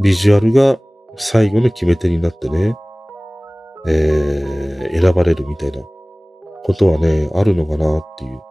ビジュアルが最後の決め手になってね、えー、選ばれるみたいなことはね、あるのかなっていう。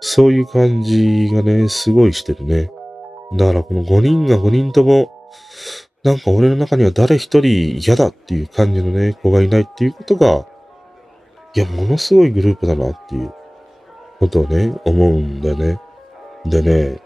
そういう感じがね、すごいしてるね。だからこの5人が5人とも、なんか俺の中には誰一人嫌だっていう感じのね、子がいないっていうことが、いや、ものすごいグループだなっていうことをね、思うんだよね。でね、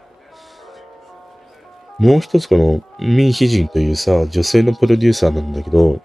もう一つこのミンヒジンというさ、女性のプロデューサーなんだけど、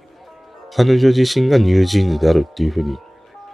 彼女自身がニュージーンズであるっていうふうに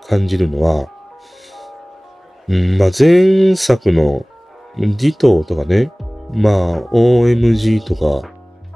感じるのは、うん、まあ、前作のディトーとかね、まあ、OMG とか、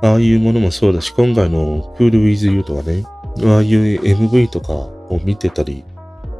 ああいうものもそうだし、今回の Cool With You とかね、ああいう MV とかを見てたり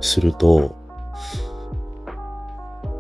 すると、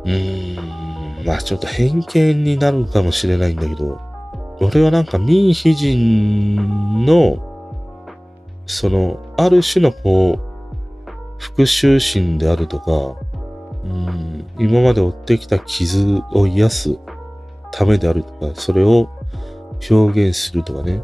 うーん、まあちょっと偏見になるかもしれないんだけど、俺はなんか民非人のその、ある種のこう、復讐心であるとか、うん、今まで負ってきた傷を癒すためであるとか、それを表現するとかね、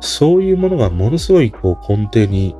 そういうものがものすごいこう根底に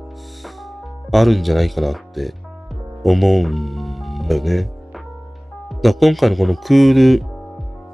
あるんじゃないかなって思うんだよね。だ今回のこのクール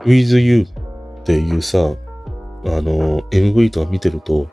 with you っていうさ、あの、MV とか見てると、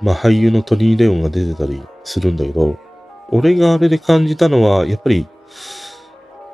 まあ俳優のトニー・レオンが出てたりするんだけど、俺があれで感じたのは、やっぱり、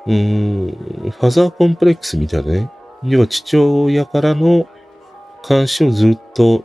うーん、ファザーコンプレックスみたいなね。要は父親からの監視をずっと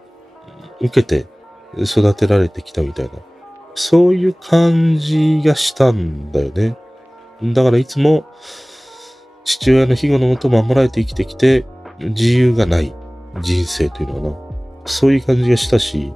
受けて育てられてきたみたいな。そういう感じがしたんだよね。だからいつも父親の庇護のもと守られて生きてきて自由がない人生というのはな。そういう感じがしたし、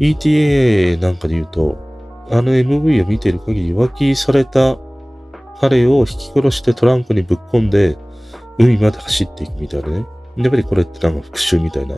ETA なんかで言うと、あの MV を見ている限り浮気された彼を引き殺してトランクにぶっ込んで、海まで走っていくみたいなね。やっぱりこれってなんか復讐みたいな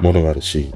ものがあるし、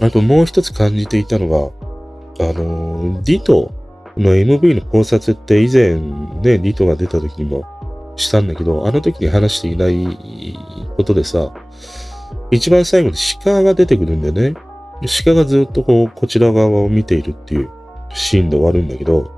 あともう一つ感じていたのが、あの、ディトの MV の考察って以前ね、ディトが出た時にもしたんだけど、あの時に話していないことでさ、一番最後に鹿が出てくるんだよね。鹿がずっとこう、こちら側を見ているっていうシーンで終わるんだけど、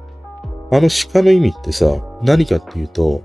あの鹿の意味ってさ、何かっていうと、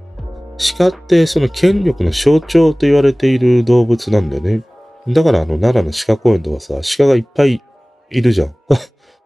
鹿ってその権力の象徴と言われている動物なんだよね。だからあの奈良の鹿公園とかさ、鹿がいっぱいいるじゃん。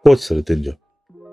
放置されてんじゃん。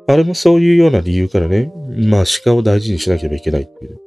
あれもそういうような理由からね、まあ鹿を大事にしなければいけないっていう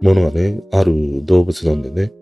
ものがね、ある動物なんだよね。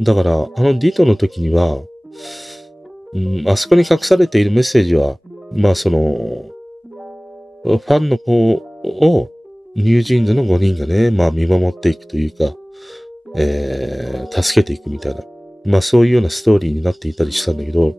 だから、あのディトの時には、うん、あそこに隠されているメッセージは、まあその、ファンの子をニュージーンズの5人がね、まあ見守っていくというか、えー、助けていくみたいな、まあそういうようなストーリーになっていたりしたんだけど、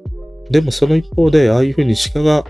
でもその一方で、ああいうふうに鹿が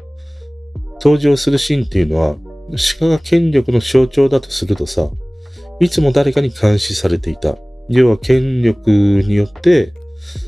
登場するシーンっていうのは、鹿が権力の象徴だとするとさ、いつも誰かに監視されていた。要は権力によって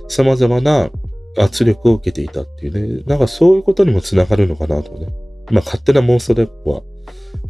様々な圧力を受けていたっていうね。なんかそういうことにもつながるのかなとね。まあ勝手な妄想でここは。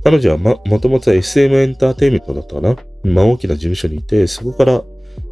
彼女はま、もともとは SM エンターテイメントだったかな。まあ大きな事務所にいて、そこから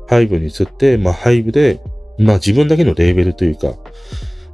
ハイブに移って、まあハイブで、まあ自分だけのレーベルというか、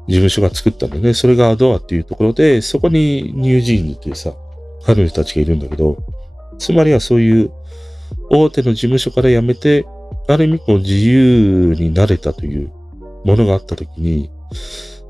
事務所が作ったんだよね。それがアドアっていうところで、そこにニュージーンズっていうさ、彼女たちがいるんだけど、つまりはそういう大手の事務所から辞めて、ある意味こう自由になれたというものがあったときに、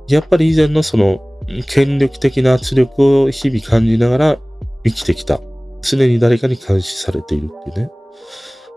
やっぱり以前のその権力的な圧力を日々感じながら生きてきた。常に誰かに監視されているっていうね。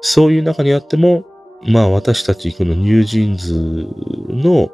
そういう中にあっても、まあ私たちこのニュージーンズの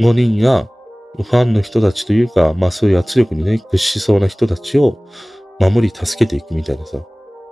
5人がファンの人たちというか、まあそういう圧力にね、屈しそうな人たちを守り助けていくみたいなさ。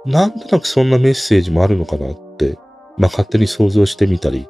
なんとなくそんなメッセージもあるのかなって、まあ勝手に想像してみたり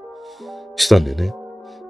したんだよね。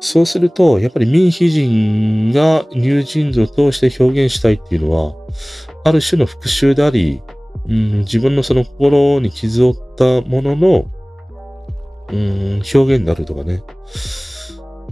そうすると、やっぱりミン・ヒジンがニュージーンズを通して表現したいっていうのは、ある種の復讐であり、うん、自分のその心に傷を負ったものの、うん、表現であるとかね、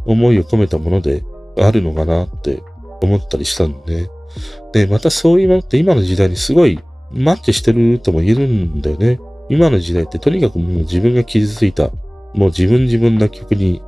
思いを込めたものであるのかなって思ったりしたんでね。で、またそういうものって今の時代にすごいマッチしてるとも言えるんだよね。今の時代ってとにかくもう自分が傷ついた、もう自分自分な曲に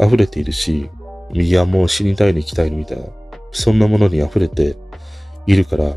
溢れているし、いやもう死にたいに行きたいみたいな、そんなものに溢れているから、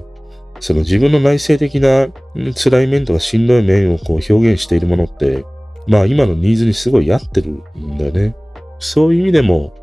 その自分の内省的な辛い面とかしんどい面をこう表現しているものって、まあ今のニーズにすごい合ってるんだよね。そういう意味でも、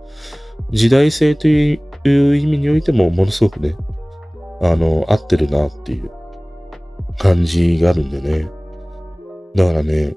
時代性という意味においてもものすごくね、あの、合ってるなっていう感じがあるんでね。だからね、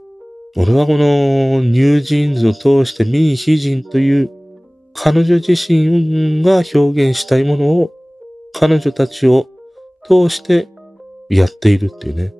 俺はこのニュージーンズを通してミー・ヒジンという彼女自身が表現したいものを彼女たちを通してやっているっていうね。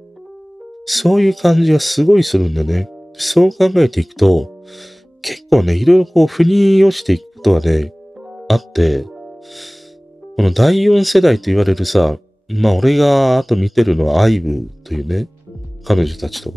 そういう感じがすごいするんだね。そう考えていくと、結構ね、いろいろこう、腑に落ちていくことがね、あって、この第4世代と言われるさ、まあ俺があと見てるのはアイブというね、彼女たちと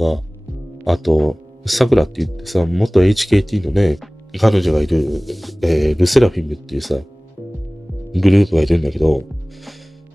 か、あと、桜って言ってさ、元 HKT のね、彼女がいる、えー、ルセラフィムっていうさ、グループがいるんだけど、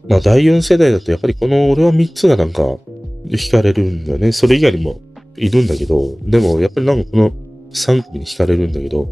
まあ第4世代だとやっぱりこの俺は3つがなんか惹かれるんだよね。それ以外にもいるんだけど、でもやっぱりなんかこの3組に惹かれるんだけど、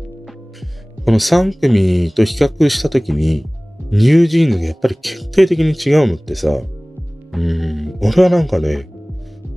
この3組と比較したときに、ニュージーンズがやっぱり決定的に違うのってさ、うん、俺はなんかね、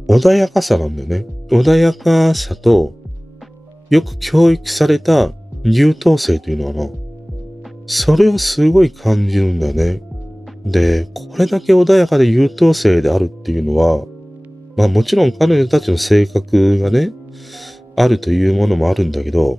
穏やかさなんだよね。穏やかさと、よく教育された優等生というのはな、それをすごい感じるんだよね。で、これだけ穏やかで優等生であるっていうのは、まあもちろん彼女たちの性格がね、あるというものもあるんだけど、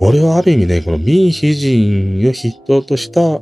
俺はある意味ね、この民非人を筆頭とした、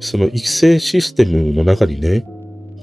その育成システムの中にね、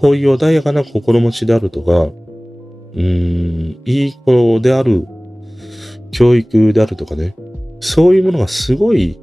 こういう穏やかな心持ちであるとか、うーん、いい子である教育であるとかね、そういうものがすごい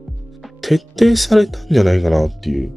徹底されたんじゃないかなっていう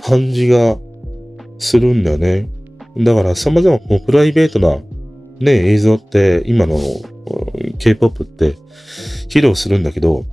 感じがするんだよね。だから様々こうプライベートなね、映像って今の K-POP って披露するんだけど、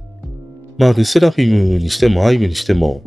まあ、ルセラフィムにしてもアイブにしても、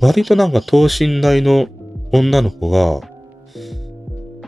割となんか等身大の女の子が、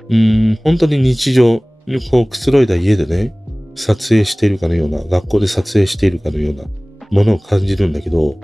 うん、本当に日常、こうくつろいだ家でね、撮影しているかのような、学校で撮影しているかのようなものを感じるんだけど、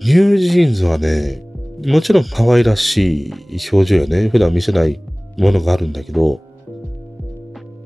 ニュージーンズはね、もちろん可愛らしい表情やね、普段見せないものがあるんだけど、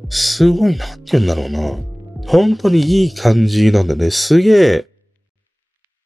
すごい、なんて言うんだろうな。本当にいい感じなんだね。すげえ、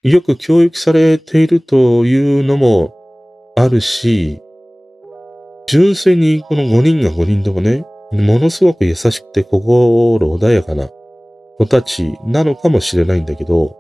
よく教育されているというのもあるし、純粋にこの5人が5人ともね、ものすごく優しくて心穏やかな子たちなのかもしれないんだけど、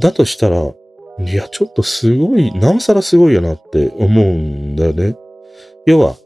だとしたら、いや、ちょっとすごい、なおさらすごいよなって思うんだよね。要は、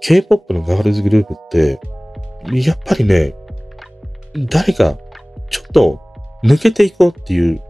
K-POP のガールズグループって、やっぱりね、誰か、ちょっと抜けていこうっていう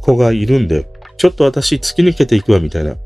子がいるんで、ちょっと私突き抜けていくわみたいな。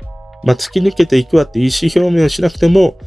まあ、突き抜けていくわって意思表明をしなくても、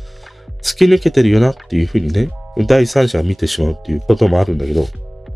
突き抜けてるよなっていうふうにね、第三者が見てしまうっていうこともあるんだけど、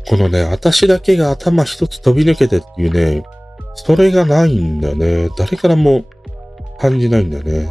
このね、私だけが頭一つ飛び抜けてっていうね、それがないんだね。誰からも感じないんだね。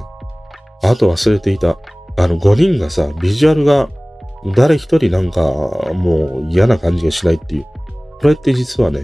あと忘れていた。あの5人がさ、ビジュアルが誰一人なんかもう嫌な感じがしないっていう。これって実はね、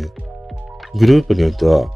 グループにおいては、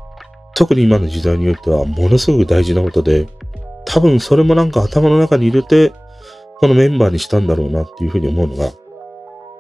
特に今の時代においてはものすごく大事なことで、多分それもなんか頭の中に入れて、このメンバーにしたんだろうなっていうふうに思うのが、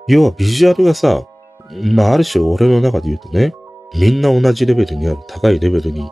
要はビジュアルがさ、まあある種俺の中で言うとね、みんな同じレベルにある高いレベルに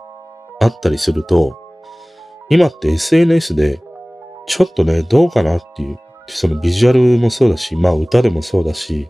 あったりすると、今って SNS でちょっとね、どうかなっていう、そのビジュアルもそうだし、まあ歌でもそうだし、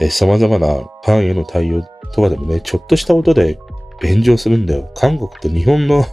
え様々なファンへの対応とかでもね、ちょっとした音で炎上するんだよ。韓国って日本の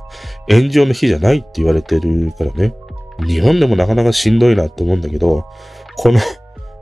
炎上の日じゃないって言われてるからね。日本でもなかなかしんどいなって思うんだけど、この、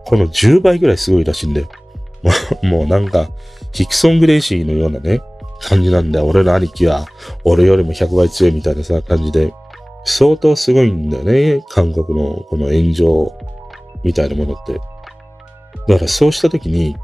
この10倍ぐらいすごいらしいんだよ。もうなんか、ヒクソン・グレイシーのようなね、感じなんだよ。俺の兄貴は、俺よりも100倍強いみたいなさ、感じで。相当すごいんだよね。韓国のこの炎上みたいなものって。だからそうした時に、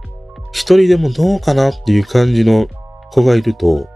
一人でもどうかなっていう感じの子がいると、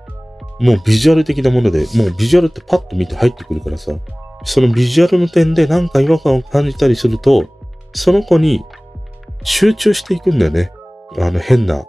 もうビジュアル的なもので、もうビジュアルってパッと見て入ってくるからさ、そのビジュアルの点でなんか違和感を感じたりすると、その子に集中していくんだよね。あの変な、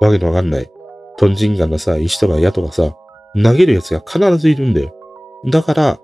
わけのわかんない、トンジンガンなさ、石とか矢とかさ、投げるやつが必ずいるんだよ。だから、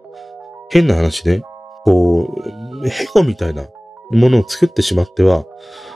変な話ね、こう、ヘコみたいなものを作ってしまっては、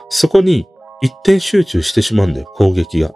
そこに一点集中してしまうんだよ、攻撃が。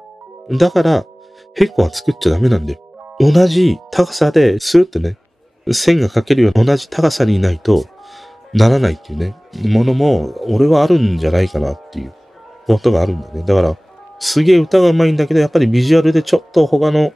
だから、ヘコは作っちゃダメなんだよ。同じ高さでスーってね、線が描けるような同じ高さにいないとならないっていうね、ものも俺はあるんじゃないかなっていうことがあるんだね。だから、すげえ歌が上手いんだけど、やっぱりビジュアルでちょっと他の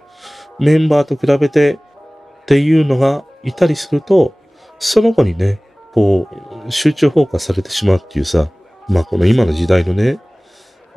メンバーと比べてっていうのがいたりすると、その子にね、こう、集中放火されてしまうっていうさ、まあこの今の時代のね、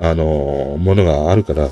あのー、ものがあるから、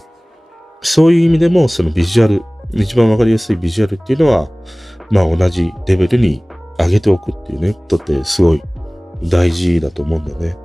そういう意味でもそのビジュアル、一番わかりやすいビジュアルっていうのは、まあ同じレベルに上げておくっていうね、ことってすごい大事だと思うんだよね。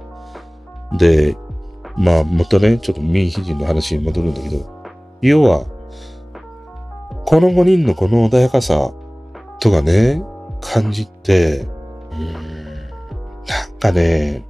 で、まあ、またね、ちょっと民主人の話に戻るんだけど、要は、この5人のこの穏やかさとかね、感じて、うん、なんかね、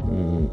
うん、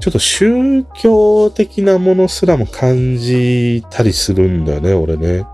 ちょっと宗教的なものすらも感じたりするんだよね、俺ね。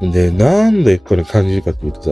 で、なんでこれ感じるかっていうとさ、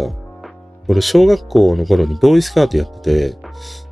俺小学校の頃にボーイスカートやってて、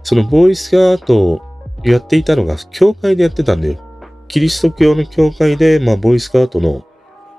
そのボーイスカートをやっていたのが、教会でやってたんだよ。キリスト教の教会で、まあ、ボーイスカートの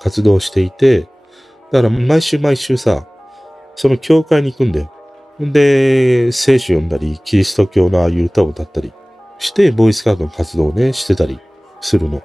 活動していて、だから毎週毎週さ、その教会に行くんだよ。で、聖書読んだり、キリスト教のああいう歌を歌ったりして、ボーイスカートの活動をね、してたりするの。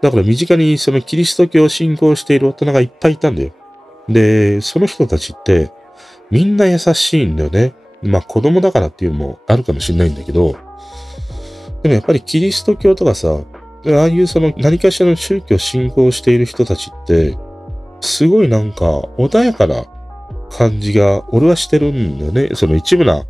だから身近にそのキリスト教を信仰している大人がいっぱいいたんだよ。で、その人たちって、みんな優しいんだよね。まあ子供だからっていうのもあるかもしれないんだけど、でもやっぱりキリスト教とかさ、ああいうその何かしらの宗教を信仰している人たちって、すごいなんか穏やかな感じが、俺はしてるんだよね。その一部な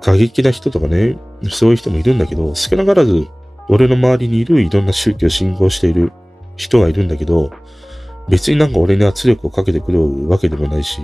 過激な人とかね、そういう人もいるんだけど、少なからず、俺の周りにいるいろんな宗教を信仰している人がいるんだけど、別になんか俺に圧力をかけてくるわけでもないし、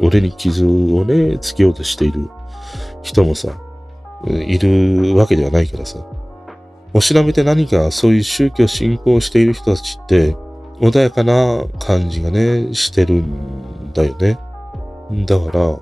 俺に傷をね、つけようとしている人もさ、いるわけではないからさ。おしなべて何かそういう宗教信仰している人たちって、穏やかな感じがね、してるんだよね。だから、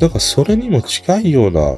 なんかそれにも近いような、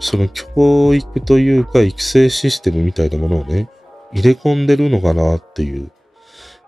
その教育というか育成システムみたいなものをね、入れ込んでるのかなっていう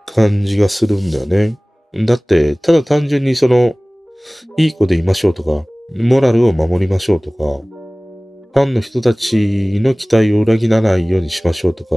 感じがするんだよね。だって、ただ単純にその、いい子でいましょうとか、モラルを守りましょうとか、ファンの人たちの期待を裏切らないようにしましょうとか、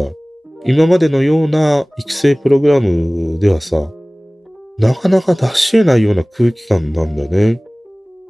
今までのような育成プログラムではさ、なかなか出し得ないような空気感なんだよね。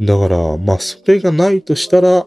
だから、まあ、それがないとしたら、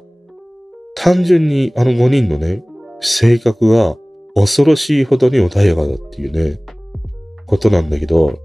単純にあの5人のね、性格が恐ろしいほどに穏やかだっていうね、ことなんだけど、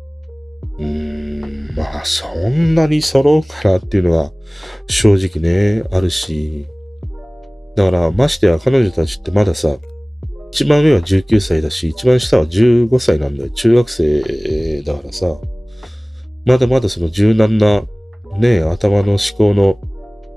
うーん、まあ、そんなに揃うかなっていうのは、正直ね、あるし、だから、ましてや彼女たちってまださ、一番上は19歳だし、一番下は15歳なんだよ。中学生だからさ、まだまだその柔軟な、ね、頭の思考の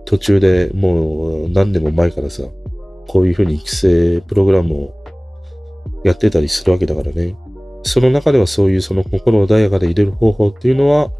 途中でもう何年も前からさ、こういうふうに育成プログラムをやってたりするわけだからね。その中ではそういうその心を穏やかで入れる方法っていうのは、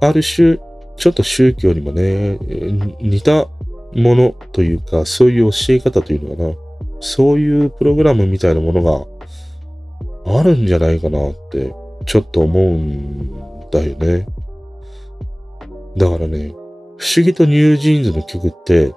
ある種、ちょっと宗教にもね、似たものというか、そういう教え方というのかな。そういうプログラムみたいなものがあるんじゃないかなって、ちょっと思うんだよね。だからね、不思議とニュージーンズの曲って、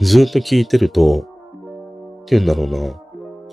ずっと聴いてると、って言うんだろう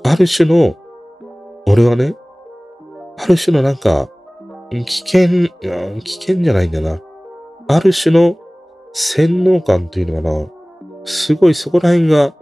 な。ある種の、俺はね、ある種のなんか、危険、危険じゃないんだな。ある種の洗脳感というのかな。すごいそこら辺が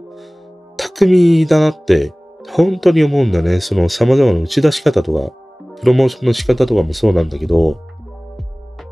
巧みだなって、本当に思うんだね。その様々な打ち出し方とか、プロモーションの仕方とかもそうなんだけど、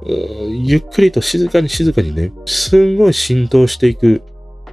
ゆっくりと静かに静かにね、すんごい浸透していく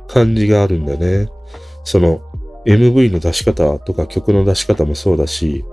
感じがあるんだね。その MV の出し方とか曲の出し方もそうだし、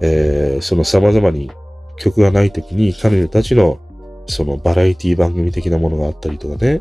えー、その様々に曲がない時に彼女たちのそのバラエティ番組的なものがあったりとかね、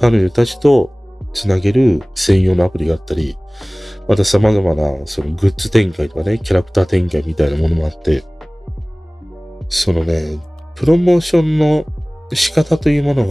彼女たちとつなげる専用のアプリがあったり、また様々なそのグッズ展開とかね、キャラクター展開みたいなものもあって、そのね、プロモーションの仕方というもの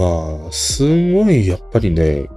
が、すごいやっぱりね、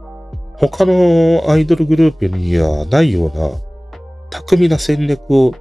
他のアイドルグループにはないような巧みな戦略を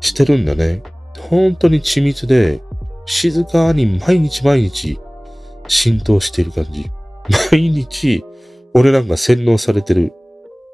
してるんだね。本当に緻密で、静かに毎日毎日浸透している感じ。毎日俺なんか洗脳されてる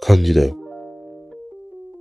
感じだよ。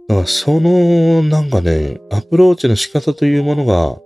だからその、なんかね、アプローチの仕方というものが、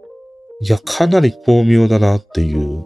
いや、かなり巧妙だなっていう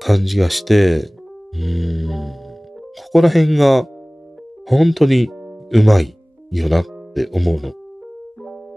感じがして、うーん、ここら辺が本当にうまいよなって思うの。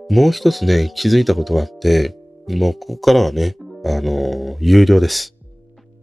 もう一つね、気づいたことがあって、もうここからはね、あのー、有料です。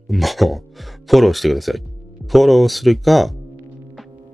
もう、フォローしてください。フォローするか、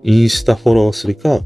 インスタフォローするか、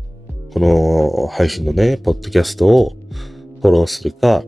この配信のね、ポッドキャストをフォローするか、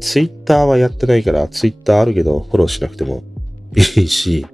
ツイッターはやってないから、ツイッターあるけど、フォローしなくてもいいし、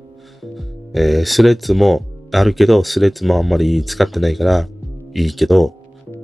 えー、スレッズもあるけど、スレッズもあんまり使ってないからいいけど、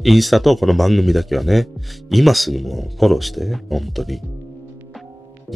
インスタとこの番組だけはね、今すぐもうフォローして、本当に。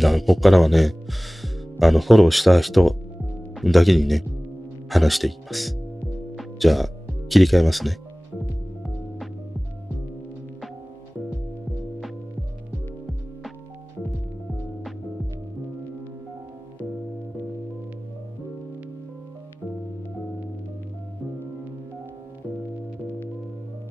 だから、こっからはね、あの、フォローした人だけにね、話していきます。じゃあ、切り替えますね。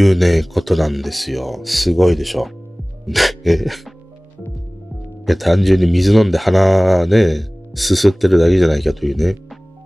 いうね、ことなんですよ。すごいでしょ。いや単純に水飲んで鼻ね、すすってるだけじゃないかというね、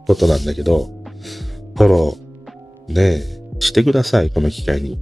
ことなんだけど、フォロー、ねえ、してください、この機会に。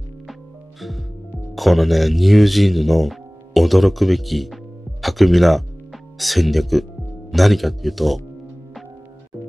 このね、ニュージーンズの驚くべき巧みな戦略。何かっていうと、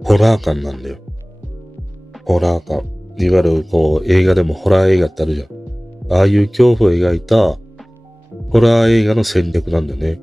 ホラー感なんだよ。ホラー感。いわゆるこう映画でもホラー映画ってあるじゃん。ああいう恐怖を描いたホラー映画の戦略なんだよね。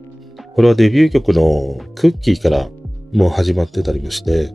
これはデビュー曲のクッキーからもう始まってたりもして、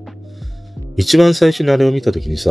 一番最初にあれを見た時にさ、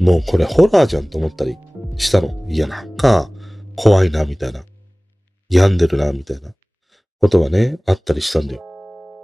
もうこれホラーじゃんと思ったりしたの。いや、なんか怖いな、みたいな。病んでるな、みたいなことがね、あったりしたんだよ。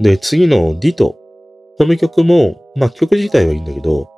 で、次のディト。この曲も、まあ曲自体はいいんだけど、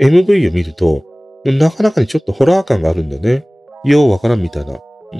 MV を見ると、なかなかにちょっとホラー感があるんだよね。ようわからんみたいな。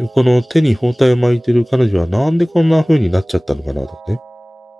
この手に包帯を巻いてる彼女はなんでこんな風になっちゃったのかなとかね。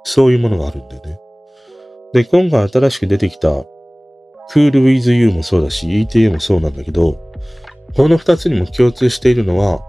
そういうものがあるんだよね。で、今回新しく出てきた Cool with You もそうだし ETA もそうなんだけど、この二つにも共通しているのは、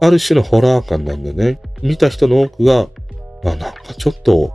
ある種のホラー感なんだよね。見た人の多くが、あ、なんかちょっと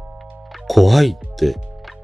怖いって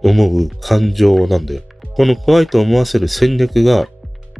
思う感情なんだよ。この怖いと思わせる戦略が、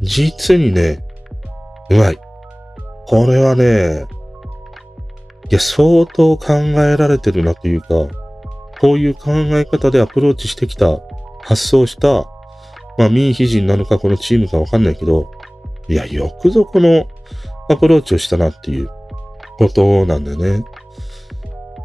実にね、うまい。これはね、いや、相当考えられてるなというか、こういう考え方でアプローチしてきた、発想した、まあ、ミーヒ人なのかこのチームかわかんないけど、いや、よくぞこのアプローチをしたなっていうことなんだよね。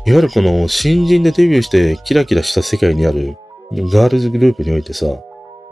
いわゆるこの新人でデビューしてキラキラした世界にあるガールズグループにおいてさ、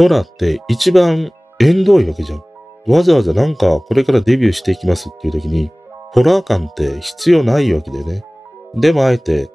ホラって一番縁遠いわけじゃん。わざわざなんかこれからデビューしていきますっていう時に、ホラー感って必要ないわけでね。でもあえて、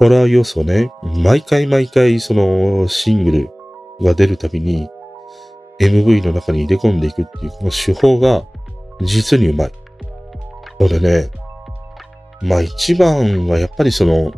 ホラー要素をね、毎回毎回そのシングルが出るたびに MV の中に入れ込んでいくっていうこの手法が実にうまい。これね、まあ一番はやっぱりその、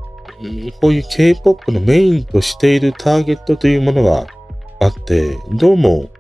こういう K-POP のメインとしているターゲットというものがあって、どうも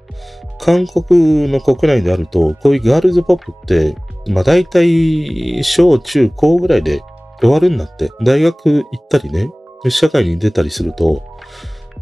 韓国の国内であると、こういうガールズポップって、まあ大体小中高ぐらいで終わるんだって。大学行ったりね、社会に出たりすると、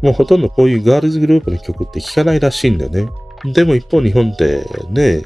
もうほとんどこういうガールズグループの曲って聴かないらしいんだよね。でも一方日本ってね、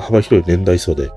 幅広い年代層で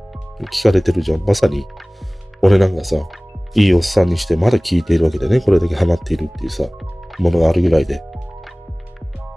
聴かれてるじゃん。まさに、俺なんかさ、いいおっさんにしてまだ聴いているわけでね、これだけハマっているっていうさ、ものがあるぐらいで。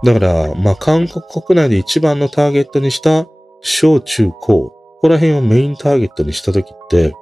だから、まあ韓国国内で一番のターゲットにした小中高、ここら辺をメインターゲットにした時って、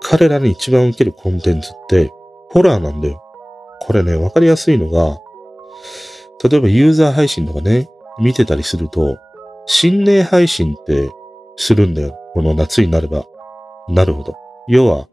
彼らに一番受けるコンテンツってホラーなんだよ。これね、わかりやすいのが、例えばユーザー配信とかね、見てたりすると、心霊配信ってするんだよ。この夏になれば。なるほど。要は、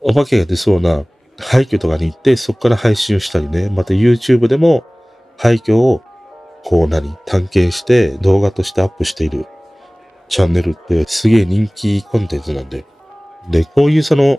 お化けが出そうな廃墟とかに行って、そこから配信をしたりね。また YouTube でも廃墟をこう何探検して動画としてアップしているチャンネルってすげえ人気コンテンツなんで。で、こういうその、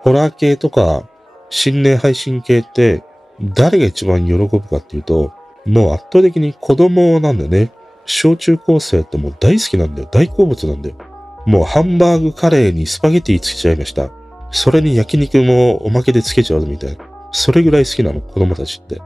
ホラー系とか心霊配信系って誰が一番喜ぶかっていうと、もう圧倒的に子供なんだよね。小中高生ってもう大好きなんだよ。大好物なんだよ。もうハンバーグカレーにスパゲティつけちゃいました。それに焼肉もおまけでつけちゃうみたいな。それぐらい好きなの、子供たちって。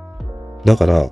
だから、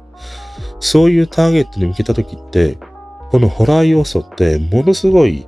そういうターゲットに向けた時って、このホラー要素ってものすごい、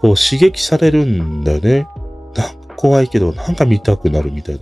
こう刺激されるんだよね。なんか怖いけど、なんか見たくなるみたいな。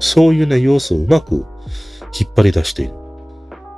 そういうね、要素をうまく引っ張り出している。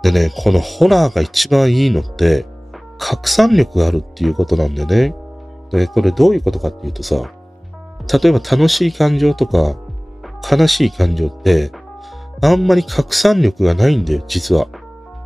でね、このホラーが一番いいのって、拡散力があるっていうことなんでね。で、これどういうことかっていうとさ、例えば楽しい感情とか、悲しい感情って、あんまり拡散力がないんだよ、実は。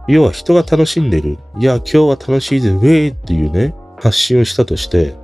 要は人が楽しんでいる。いや、今日は楽しいぜ、ウェイっていうね、発信をしたとして、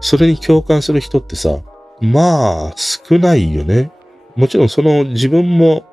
それに共感する人ってさ、まあ、少ないよね。もちろんその自分も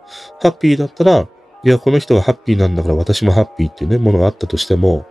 ハッピーだったら、いや、この人がハッピーなんだから私もハッピーっていうね、ものがあったとしても、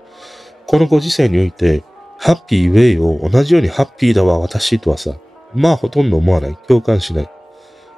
このご時世において、ハッピーウェイを同じようにハッピーだわ、私とはさ、まあほとんど思わない。共感しない。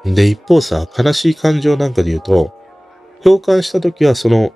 で、一方さ、悲しい感情なんかで言うと、共感した時はその、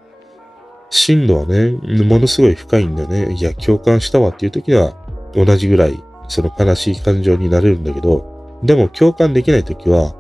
深度はね、ものすごい深いんだよね。いや、共感したわっていう時は、同じぐらい、その悲しい感情になれるんだけど、でも共感できない時は、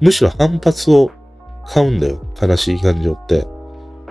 むしろ反発を買うんだよ。悲しい感情って。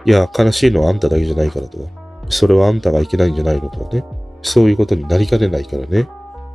いや、悲しいのはあんただけじゃないからとか、それはあんたがいけないんじゃないのとかね。そういうことになりかねないからね。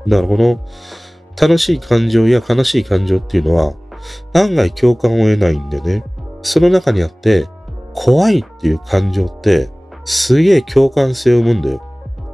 だからこの、楽しい感情や悲しい感情っていうのは、案外共感を得ないんでね。その中にあって、怖いっていう感情って、すげえ共感性を生むんだよ。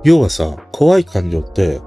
要はさ、怖い感情って、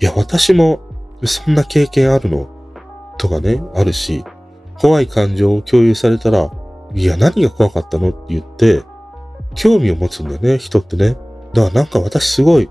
いや、私もそんな経験あるの？とかね、あるし、怖い感情を共有されたら、いや、何が怖かったの？って言って、興味を持つんだよね、人ってね。だからなんか私すごい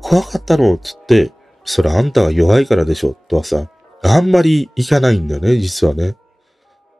怖かったの？っつって、それあんたが弱いからでしょ？とはさ、あんまりいかないんだよね、実はね。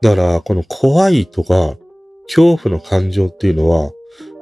だから、この怖いとか、恐怖の感情っていうのは、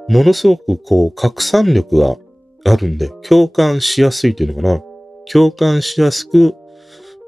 ものすごくこう、拡散力があるんで、共感しやすいというのかな。共感しやすく、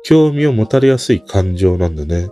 興味を持たれやすい感情なんだね。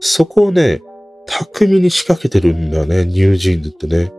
そこをね、巧みに仕掛けてるんだよね、ニュージーンズってね。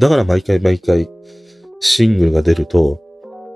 だから毎回毎回、シングルが出ると、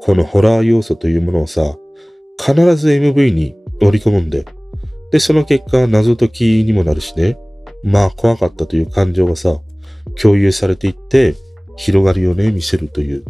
このホラー要素というものをさ、必ず MV に織り込むんで。で、その結果、謎解きにもなるしね。まあ、怖かったという感情がさ、共有されていって、広がりをね、見せるという。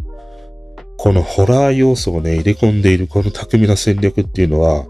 このホラー要素をね、入れ込んでいるこの巧みな戦略っていうのは、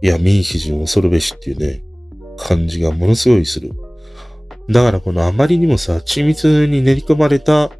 いや、民非人恐るべしっていうね、感じがものすごいする。だからこのあまりにもさ、緻密に練り込まれた、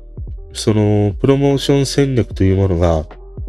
その、プロモーション戦略というものが、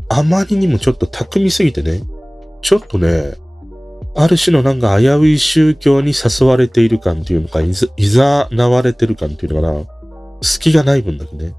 あまりにもちょっと巧みすぎてね、ちょっとね、ある種のなんか危うい宗教に誘われている感っていうのか、いざ、いざなわれてる感っていうのかな、隙がない分だけね。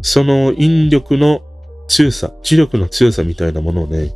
その引力の強さ、磁力の強さみたいなものをね、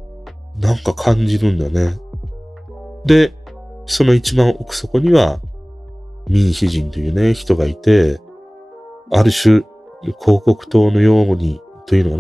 なんか感じるんだよね。で、その一番奥底には、民主人というね、人がいて、ある種、広告塔のように、というのか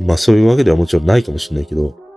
な。まあそういうわけではもちろんないかもしれないけど、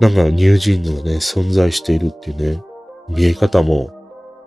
なんかニュージーンズがね、存在しているっていうね、見え方も、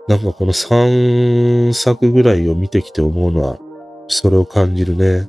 なんかこの3作ぐらいを見てきて思うのは、それを感じるね。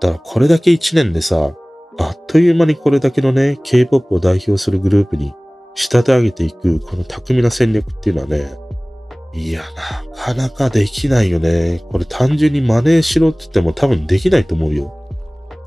だからこれだけ1年でさ、あっという間にこれだけのね、K-POP を代表するグループに仕立て上げていく、この巧みな戦略っていうのはね、いや、なかなかできないよね。これ単純に真似しろって言っても多分できないと思うよ。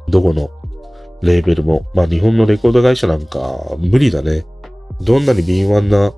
どこのレーベルも。まあ日本のレコード会社なんか無理だね。どんなに敏腕な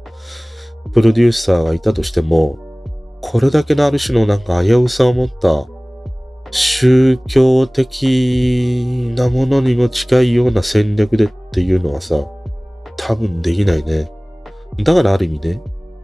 プロデューサーがいたとしても、これだけのある種のなんか危うさを持った宗教的なものにも近いような戦略でっていうのはさ、多分できないね。だからある意味ね、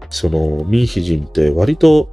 その民主人って割と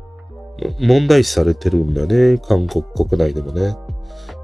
問題視されてるんだね。韓国国内でもね。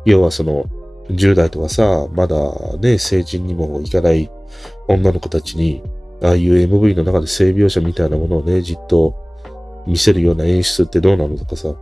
要はその10代とかさ、まだね、成人にも行かない女の子たちに、ああいう MV の中で性描写みたいなものをね、じっと見せるような演出ってどうなのとかさ。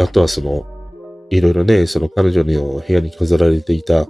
あとはその、いろいろね、その彼女の部屋に飾られていた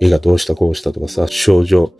絵がどうしたこうしたとかさ、少女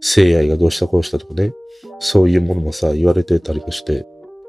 性愛がどうしたこうしたとかね、そういうものもさ、言われてたりもして。だか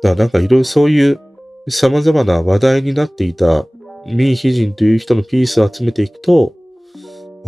らなんかいろいろそういう様々な話題になっていたミーヒジンという人のピースを集めていくと、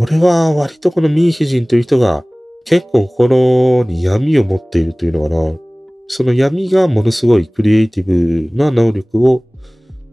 俺は割とこのミーヒジンという人が結構心に闇を持っているというのかな。その闇がものすごいクリエイティブな能力を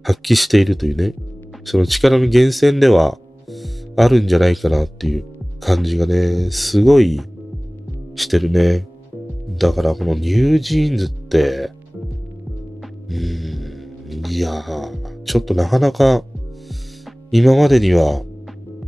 発揮しているというね。その力の源泉ではあるんじゃないかなっていう感じがね、すごいしてるね。だからこのニュージーンズって、うーん、いやー、ちょっとなかなか今までには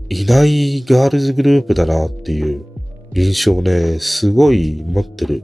いないガールズグループだなっていう印象をね、すごい持ってる。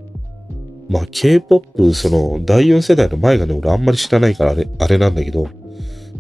まあ K-POP、その第4世代の前がね、俺あんまり知らないからあれ、あれなんだけど、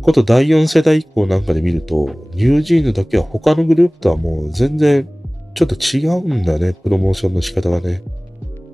こと第4世代以降なんかで見ると、ニュージーンズだけは他のグループとはもう全然ちょっと違うんだね、プロモーションの仕方がね。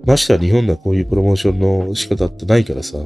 ましては日本ではこういうプロモーションの仕方ってないからさ、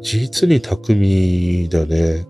実に巧みだね。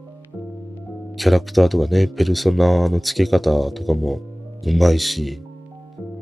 キャラクターとかね、ペルソナの付け方とかもうまいし、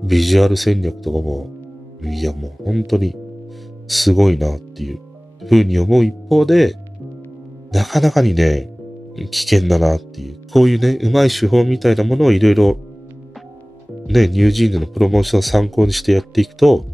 ビジュアル戦略とかも、いやもう本当にすごいなっていう風に思う一方で、なかなかにね、危険だなっていう、こういうね、うまい手法みたいなものをいろいろ、ね、ニュージーンズのプロモーションを参考にしてやっていくと、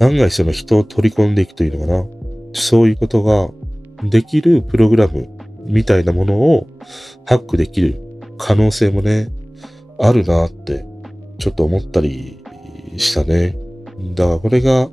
案外その人を取り込んでいくというのかな。そういうことができるプログラムみたいなものをハックできる可能性もね、あるなってちょっと思ったりしたね。だからこれが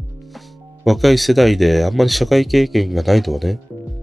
若い世代であんまり社会経験がないとかね、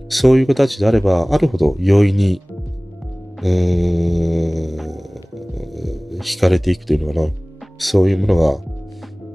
そういう子たちであればあるほど容易に、うーん、惹かれていくというのかな。そういうもの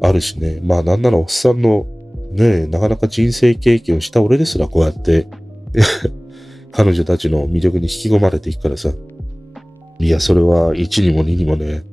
があるしね。まあなんならおっさんのね、なかなか人生経験をした俺ですらこうやって彼女たちの魅力に引き込まれていくからさ。いや、それは1にも2にもね、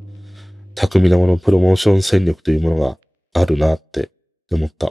巧みなものプロモーション戦略というものがあるなって思った。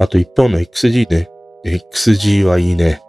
あと一方の XG ね。XG はいいね。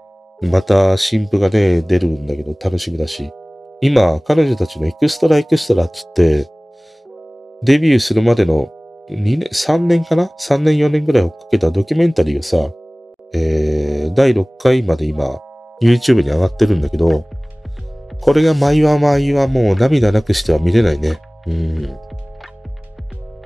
また新譜がね、出るんだけど楽しみだし。今、彼女たちの XTRA XTRA っつって、デビューするまでの2年、3年かな ?3 年4年ぐらい追っかけたドキュメンタリーをさ、えー、第6回まで今、YouTube に上がってるんだけど、これが毎話毎話もう涙なくしては見れないね。うん。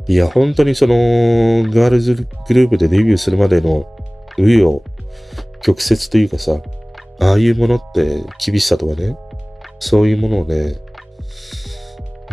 いや、本当にその、ガールズグループでデビューするまでの、紆余曲折というかさ、ああいうものって厳しさとかね、そういうものをね、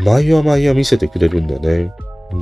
毎話毎話見せてくれるんだよね。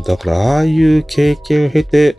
だから、ああいう経験を経て、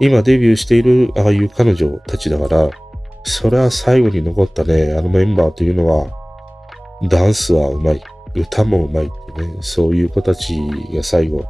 今デビューしているああいう彼女たちだから、それは最後に残ったね、あのメンバーというのは、ダンスはうまい、歌もうまいってね、そういう子たちが最後、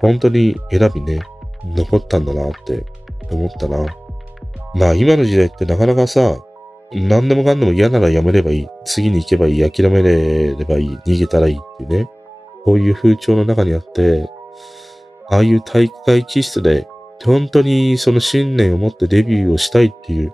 本当に選びね、残ったんだなって思ったな。まあ今の時代ってなかなかさ、何でもかんでも嫌ならやめればいい。次に行けばいい。諦めればいい。逃げたらいいっていうね。こういう風潮の中にあって、ああいう体育会気質で、本当にその信念を持ってデビューをしたいっていう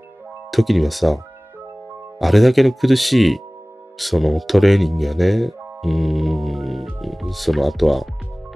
時にはさ、あれだけの苦しい、そのトレーニングやね、うーん、その後は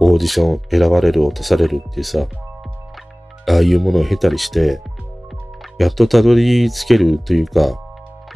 オーディション選ばれる、落とされるっていうさ、ああいうものを経たりして、やっとたどり着けるというか、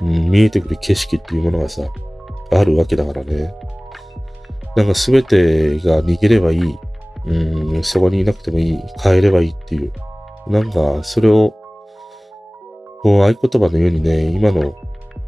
うん、見えてくる景色っていうものがさ、あるわけだからね。なんか全てが逃げればいい。うん、そこにいなくてもいい。帰ればいいっていう。なんか、それを、こう、合言葉のようにね、今の、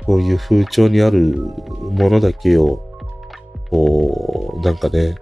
こういう風潮にあるものだけを、こう、なんかね、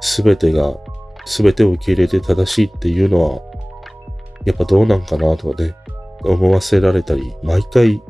すべてが、すべてを受け入れて正しいっていうのは、やっぱどうなんかなとかね、思わせられたり、毎回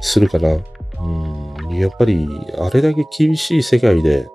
するかな。うん、やっぱり、あれだけ厳しい世界で、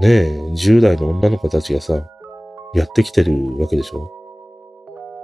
ねえ、10代の女の子たちがさ、やってきてるわけでしょ？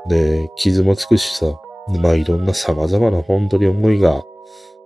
で、傷もつくしさ、まあいろんな様々な本当に思いが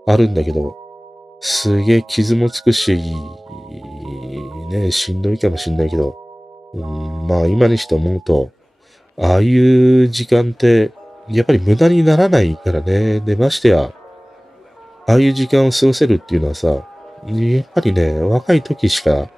あるんだけど、すげえ傷もつくし、ねしんどいかもしんないけど、うん、まあ今にして思うと、ああいう時間って、やっぱり無駄にならないからね。で、ましてや、ああいう時間を過ごせるっていうのはさ、やっぱりね、若い時しか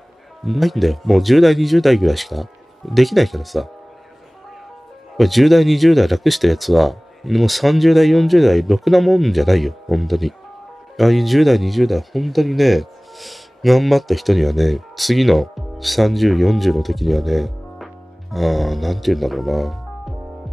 ないんだよ。もう10代、20代ぐらいしかできないからさ。10代、20代楽したやつは、もう30代、40代、ろくなもんじゃないよ。本当に。ああいう10代、20代、本当にね、頑張った人にはね、次の30、40の時にはね、ああ、なんて言うんだろうな。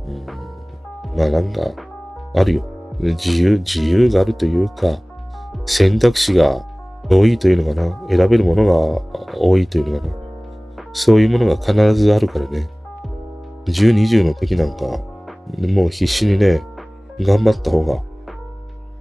うん、まあなんか、あるよ。自由、自由があるというか、選択肢が多いというのかな。選べるものが多いというのかな。そういうものが必ずあるからね。10、20の時なんか、もう必死にね、頑張った方が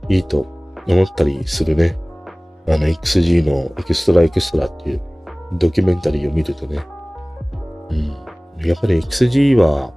いいと思ったりするね。あの XG のエクストラエクストラっていうドキュメンタリーを見るとね。うん。やっぱり XG は、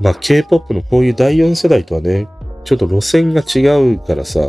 まあ K-POP のこういう第4世代とはね、ちょっと路線が違うからさ、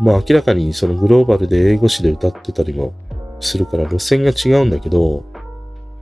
まあ明らかにそのグローバルで英語詞で歌ってたりもするから路線が違うんだけど、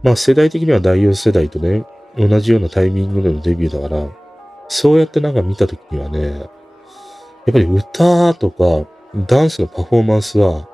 まあ世代的には第4世代とね、同じようなタイミングでのデビューだから、そうやってなんか見たときにはね、やっぱり歌とかダンスのパフォーマンスは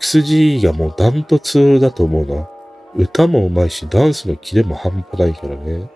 XG がもうダントツだと思うな。歌も上手いし、ダンスのキレも半端ないからね。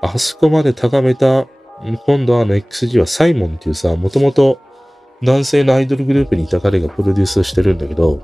あそこまで高めた、今度はあの XG はサイモンっていうさ、もともと男性のアイドルグループにいた彼がプロデュースしてるんだけど、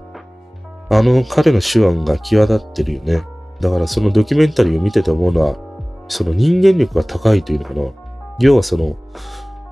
あの彼の手腕が際立ってるよね。だからそのドキュメンタリーを見てて思うのは、その人間力が高いというのかな。要はその、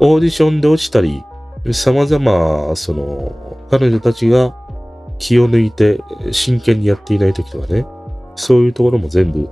オーディションで落ちたり、様々、その、彼女たちが気を抜いて真剣にやっていない時とかね、そういうところも全部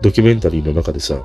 ドキュメンタリーの中でさ、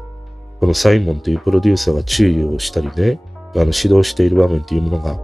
このサイモンというプロデューサーが注意をしたりね、あの指導している場面っていうものが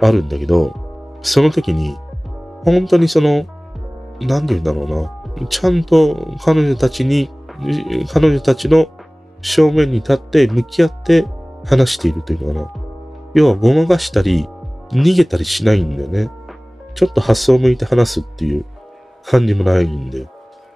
あるんだけど、その時に、本当にその、なんて言うんだろうな、ちゃんと彼女たちに、彼女たちの正面に立って向き合って話しているというのかな。要はごまかしたり、逃げたりしないんだよね。ちょっと発想を向いて話すっていう感じもないんで。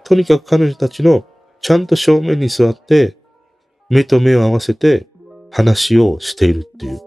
とにかく彼女たちのちゃんと正面に座って、目と目を合わせて話をしているっていう。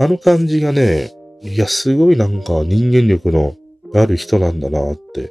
あの感じがね、いや、すごいなんか人間力のある人なんだなって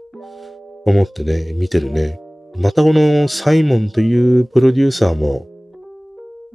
思ってね、見てるね。またこのサイモンというプロデューサーも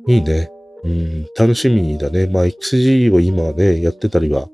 いいね。うん、楽しみだね。まあ XG を今はね、やってたりは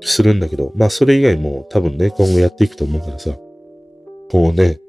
するんだけど、まあそれ以外も多分ね、今後やっていくと思うからさ、こうね、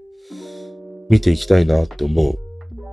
見ていきたいなって思う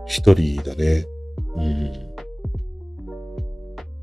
一人だね。うん。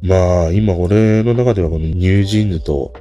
まあ今俺の中ではこのニュージーンズと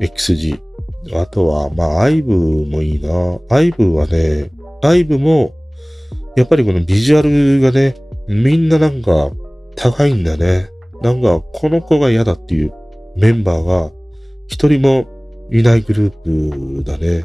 XG、あとはまあアイブもいいな。アイブはね、アイブもやっぱりこのビジュアルがね、みんななんか高いんだね。なんか、この子が嫌だっていうメンバーが一人もいないグループだね。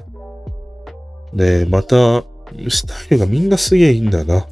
で、また、スタイルがみんなすげえいいんだな。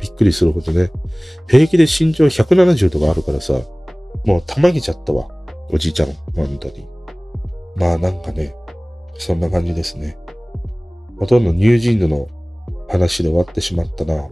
びっくりするほどね。平気で身長170とかあるからさ、もうたまげちゃったわ。おじいちゃん、本当に。まあなんかね、そんな感じですね。ほとんどニュージーンズの話で終わってしまったな。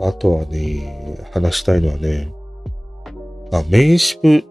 あとはね、話したいのはね、あ、メンシプ、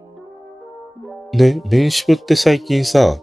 ね、メンシプって最近さ、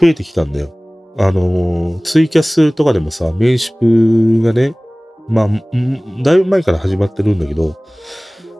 増えてきたんだよ。あのー、ツイキャスとかでもさ、メンシプがね、まあ、だいぶ前から始まってるんだけど、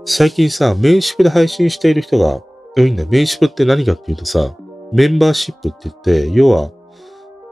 最近さ、メンシプで配信している人が多いんだよ。メンシプって何かっていうとさ、メンバーシップって言って、要は、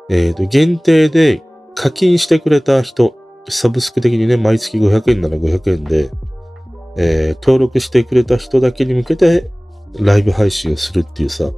えっ、ー、と、限定で課金してくれた人、サブスク的にね、毎月500円なら500円で、えー、登録してくれた人だけに向けてライブ配信をするっていうさ、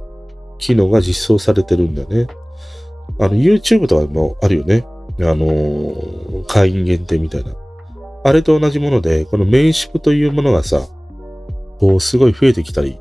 機能が実装されてるんだよね。あの、YouTube とかもあるよね。あのー、会員限定みたいな。あれと同じもので、このメンシプというものがさ、こう、すごい増えてきたり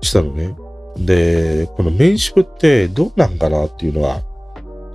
したのね。で、このメンシプってどうなんかなっていうのが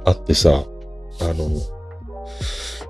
あってさ、あの、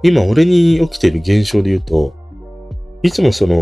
今俺に起きている現象で言うと、いつもその、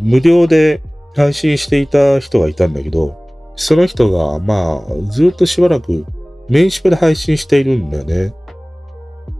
無料で配信していた人がいたんだけど、その人が、まあ、ずっとしばらく、メンシプで配信しているんだよね。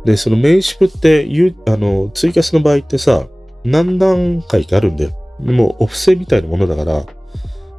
で、そのメンシプって、あの、ツイキャスの場合ってさ、何段階かあるんだよ。もう、お布施みたいなものだから、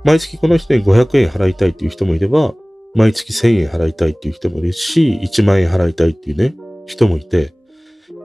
毎月この人に500円払いたいっていう人もいれば、毎月1000円払いたいっていう人もいるし、1万円払いたいっていうね、人もいて、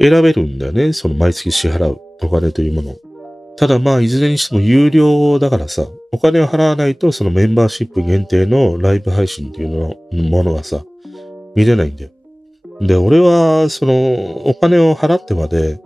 選べるんだよね。その毎月支払うお金というものただまあ、いずれにしても有料だからさ、お金を払わないとそのメンバーシップ限定のライブ配信っていうのものがさ、見れないんだよ。で、俺は、その、お金を払ってまで、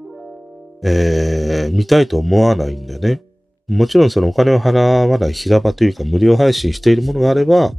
えー、見たいと思わないんだよね。もちろんそのお金を払わない平場というか無料配信しているものがあれば、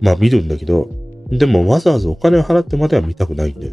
まあ見るんだけど、でもわざわざお金を払ってまでは見たくないんだよ。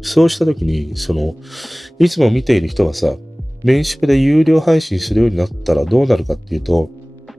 そうしたときに、その、いつも見ている人がさ、メンシプで有料配信するようになったらどうなるかっていうと、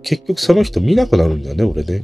結局その人見なくなるんだよね、俺ね。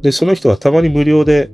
で、その人はたまに無料で、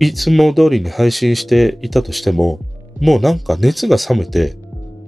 いつも通りに配信していたとしても、もうなんか熱が冷めて、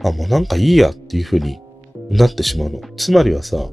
あ、もうなんかいいやっていう風になってしまうの。つまりはさ、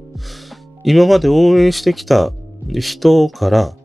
今まで応援してきた人から、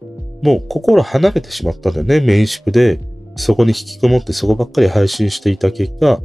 もう心離れてしまったんだよね、メンシプでそこに引きこもってそこばっかり配信していた結果、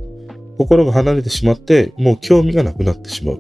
心が離れてしまって、もう興味がなくなってしまう。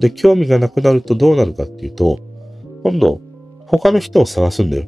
で、興味がなくなるとどうなるかっていうと、今度、他の人を探すんだよ。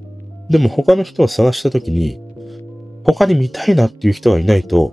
でも他の人を探した時に、他に見たいなっていう人がいないと、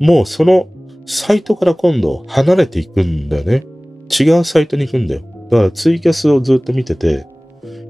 もうそのサイトから今度離れていくんだよね。違うサイトに行くんだよ。だからツイキャスをずっと見てて、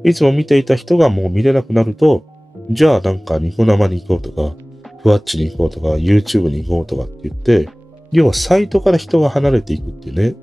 いつも見ていた人がもう見れなくなると、じゃあなんかニコ生に行こうとか、ふわっちに行こうとか、YouTube に行こうとかって言って、要はサイトから人が離れていくっていうね、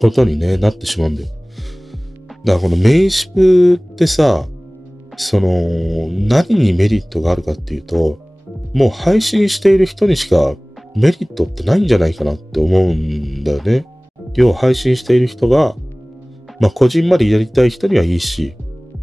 ことにね、なってしまうんだよ。だからこのメインシプってさ、その、何にメリットがあるかっていうと、もう配信している人にしかメリットってないんじゃないかなって思うんだよね。要は配信している人が、まあ、こじんまりやりたい人にはいいし、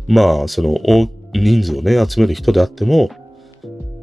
まあ、その、大人数をね、集める人であっても、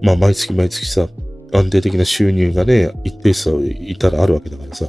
まあ、毎月毎月さ、安定的な収入がね、一定数いたらあるわけだからさ、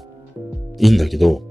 いいんだけど、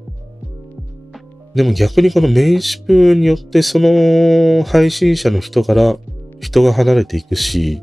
でも逆にこのメインシップによってその配信者の人から人が離れていくし、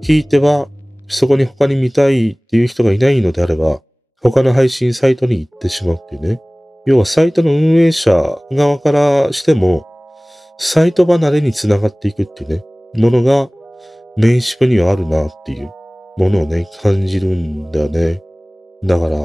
ひいてはそこに他に見たいっていう人がいないのであれば、他の配信サイトに行ってしまうっていうね。要はサイトの運営者側からしても、サイト離れにつながっていくっていうね、ものがメインシップにはあるなっていうものをね、感じるんだよね。だから、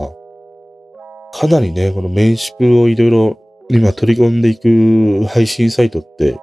かなりね、このメインシップをいろいろ今取り込んでいく配信サイトって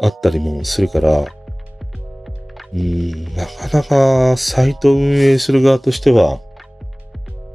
あったりもするから、うん、なかなかサイト運営する側としては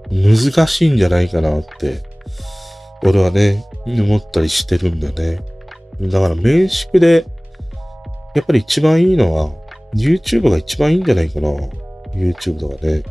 難しいんじゃないかなって、俺はね、思ったりしてるんだね。だから面識で、やっぱり一番いいのは、YouTube が一番いいんじゃないかな。YouTube とかね。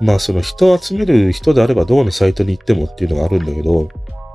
まあその人を集める人であればどうのサイトに行ってもっていうのがあるんだけど、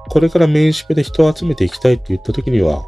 これからメインシペで人を集めていきたいって言った時には、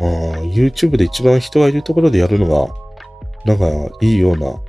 あ YouTube で一番人がいるところでやるのが、なんかいいような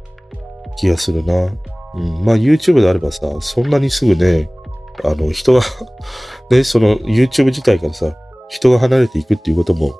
気がするな。うん、まあ YouTube であればさ、そんなにすぐね、あの人が ね、その YouTube 自体からさ、人が離れていくっていうことも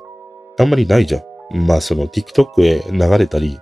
あんまりないじゃん。まあその TikTok へ流れたり、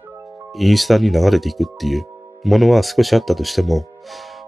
インスタに流れていくっていうものは少しあったとしても、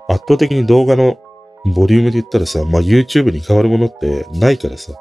圧倒的に動画のボリュームで言ったらさ、まあ YouTube に変わるものってないからさ、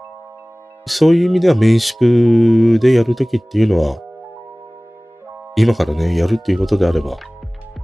そういう意味では民宿でやるときっていうのは、今からね、やるっていうことであれば、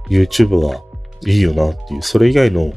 YouTube はいいよなっていう、それ以外の、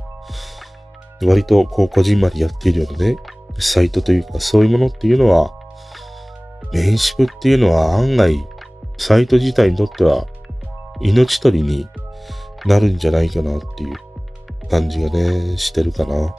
割とこう、こじんまりやっているようなね、サイトというか、そういうものっていうのは、メンシプっていうのは案外、サイト自体にとっては、命取りになるんじゃないかなっていう。感じがね、してるかな。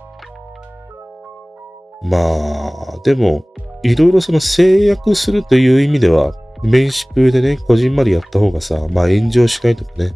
まあ、でも、いろいろその制約するという意味では、メンシプでね、こじんまりやった方がさ、まあ炎上しないとかね、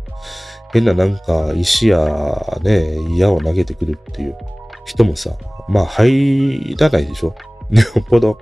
変ななんか石やね、矢を投げてくるっていう人もさ、まあ入らないでしょ。よっぽど、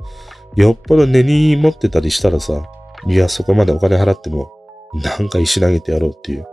よっぽど根に持ってたりしたらさ、いや、そこまでお金払っても、なんか石投げてやろうっていう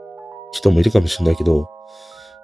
人もいるかもしれないけど、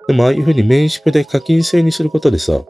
でもああいうふうにメインシップで課金制にすることでさ、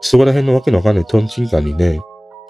そこら辺のわけのわかんないトンチンカンにね、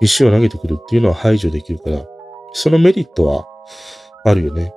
石を投げてくるっていうのは排除できるから、そのメリットはあるよね。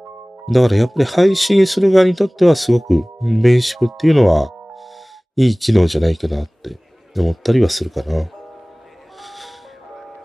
だからやっぱり配信する側にとってはすごくメインシップっていうのはいい機能じゃないかなって思ったりはするかな。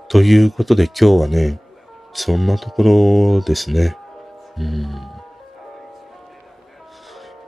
ということで今日はね、そんなところですね。うん。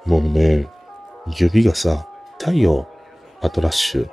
もうね、指がさ、太陽、パトラッシュ。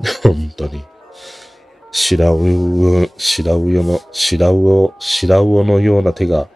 本当に。白魚、白魚の、白魚、白魚のような手が、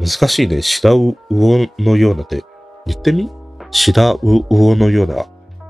難しいね。白魚のような手。言ってみ？白魚のような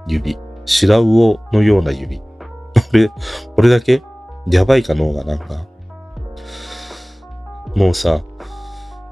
指。白魚のような指。俺、俺だけ？やばいか脳がなんか。もうさ、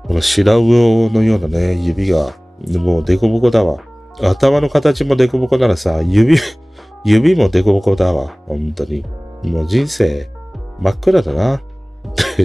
この白魚のようなね、指が、もうデコボコだわ。頭の形もデコボコならさ、指、指もデコボコだわ。本当に。もう人生真っ暗だな。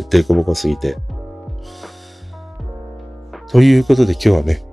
デコボコすぎて。ということで今日はね、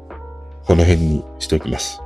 この辺にしておきます。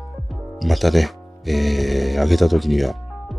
またね、えー、あげた時には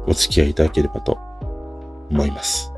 お付き合いいただければと思います。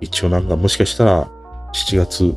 一応なんかもしかしたら7月、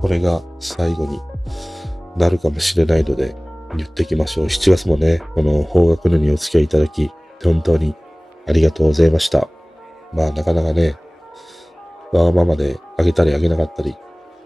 これが最後になるかもしれないので、言っていきましょう。7月もね、この方角のにお付き合いいただき、本当にありがとうございました。まあ、なかなかね、わがままであげたりあげなかったり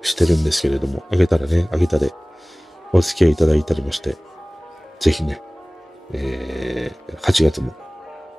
してるんですけれども、あげたらね、あげたでお付き合いいただいたりもして、ぜひね、えー、8月も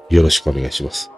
よろしくお願いします。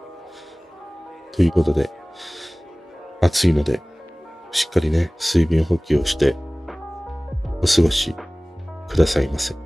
ということで、暑いので、しっかりね、水分補給をして、お過ごしくださいませ。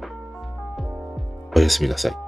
おやすみなさい。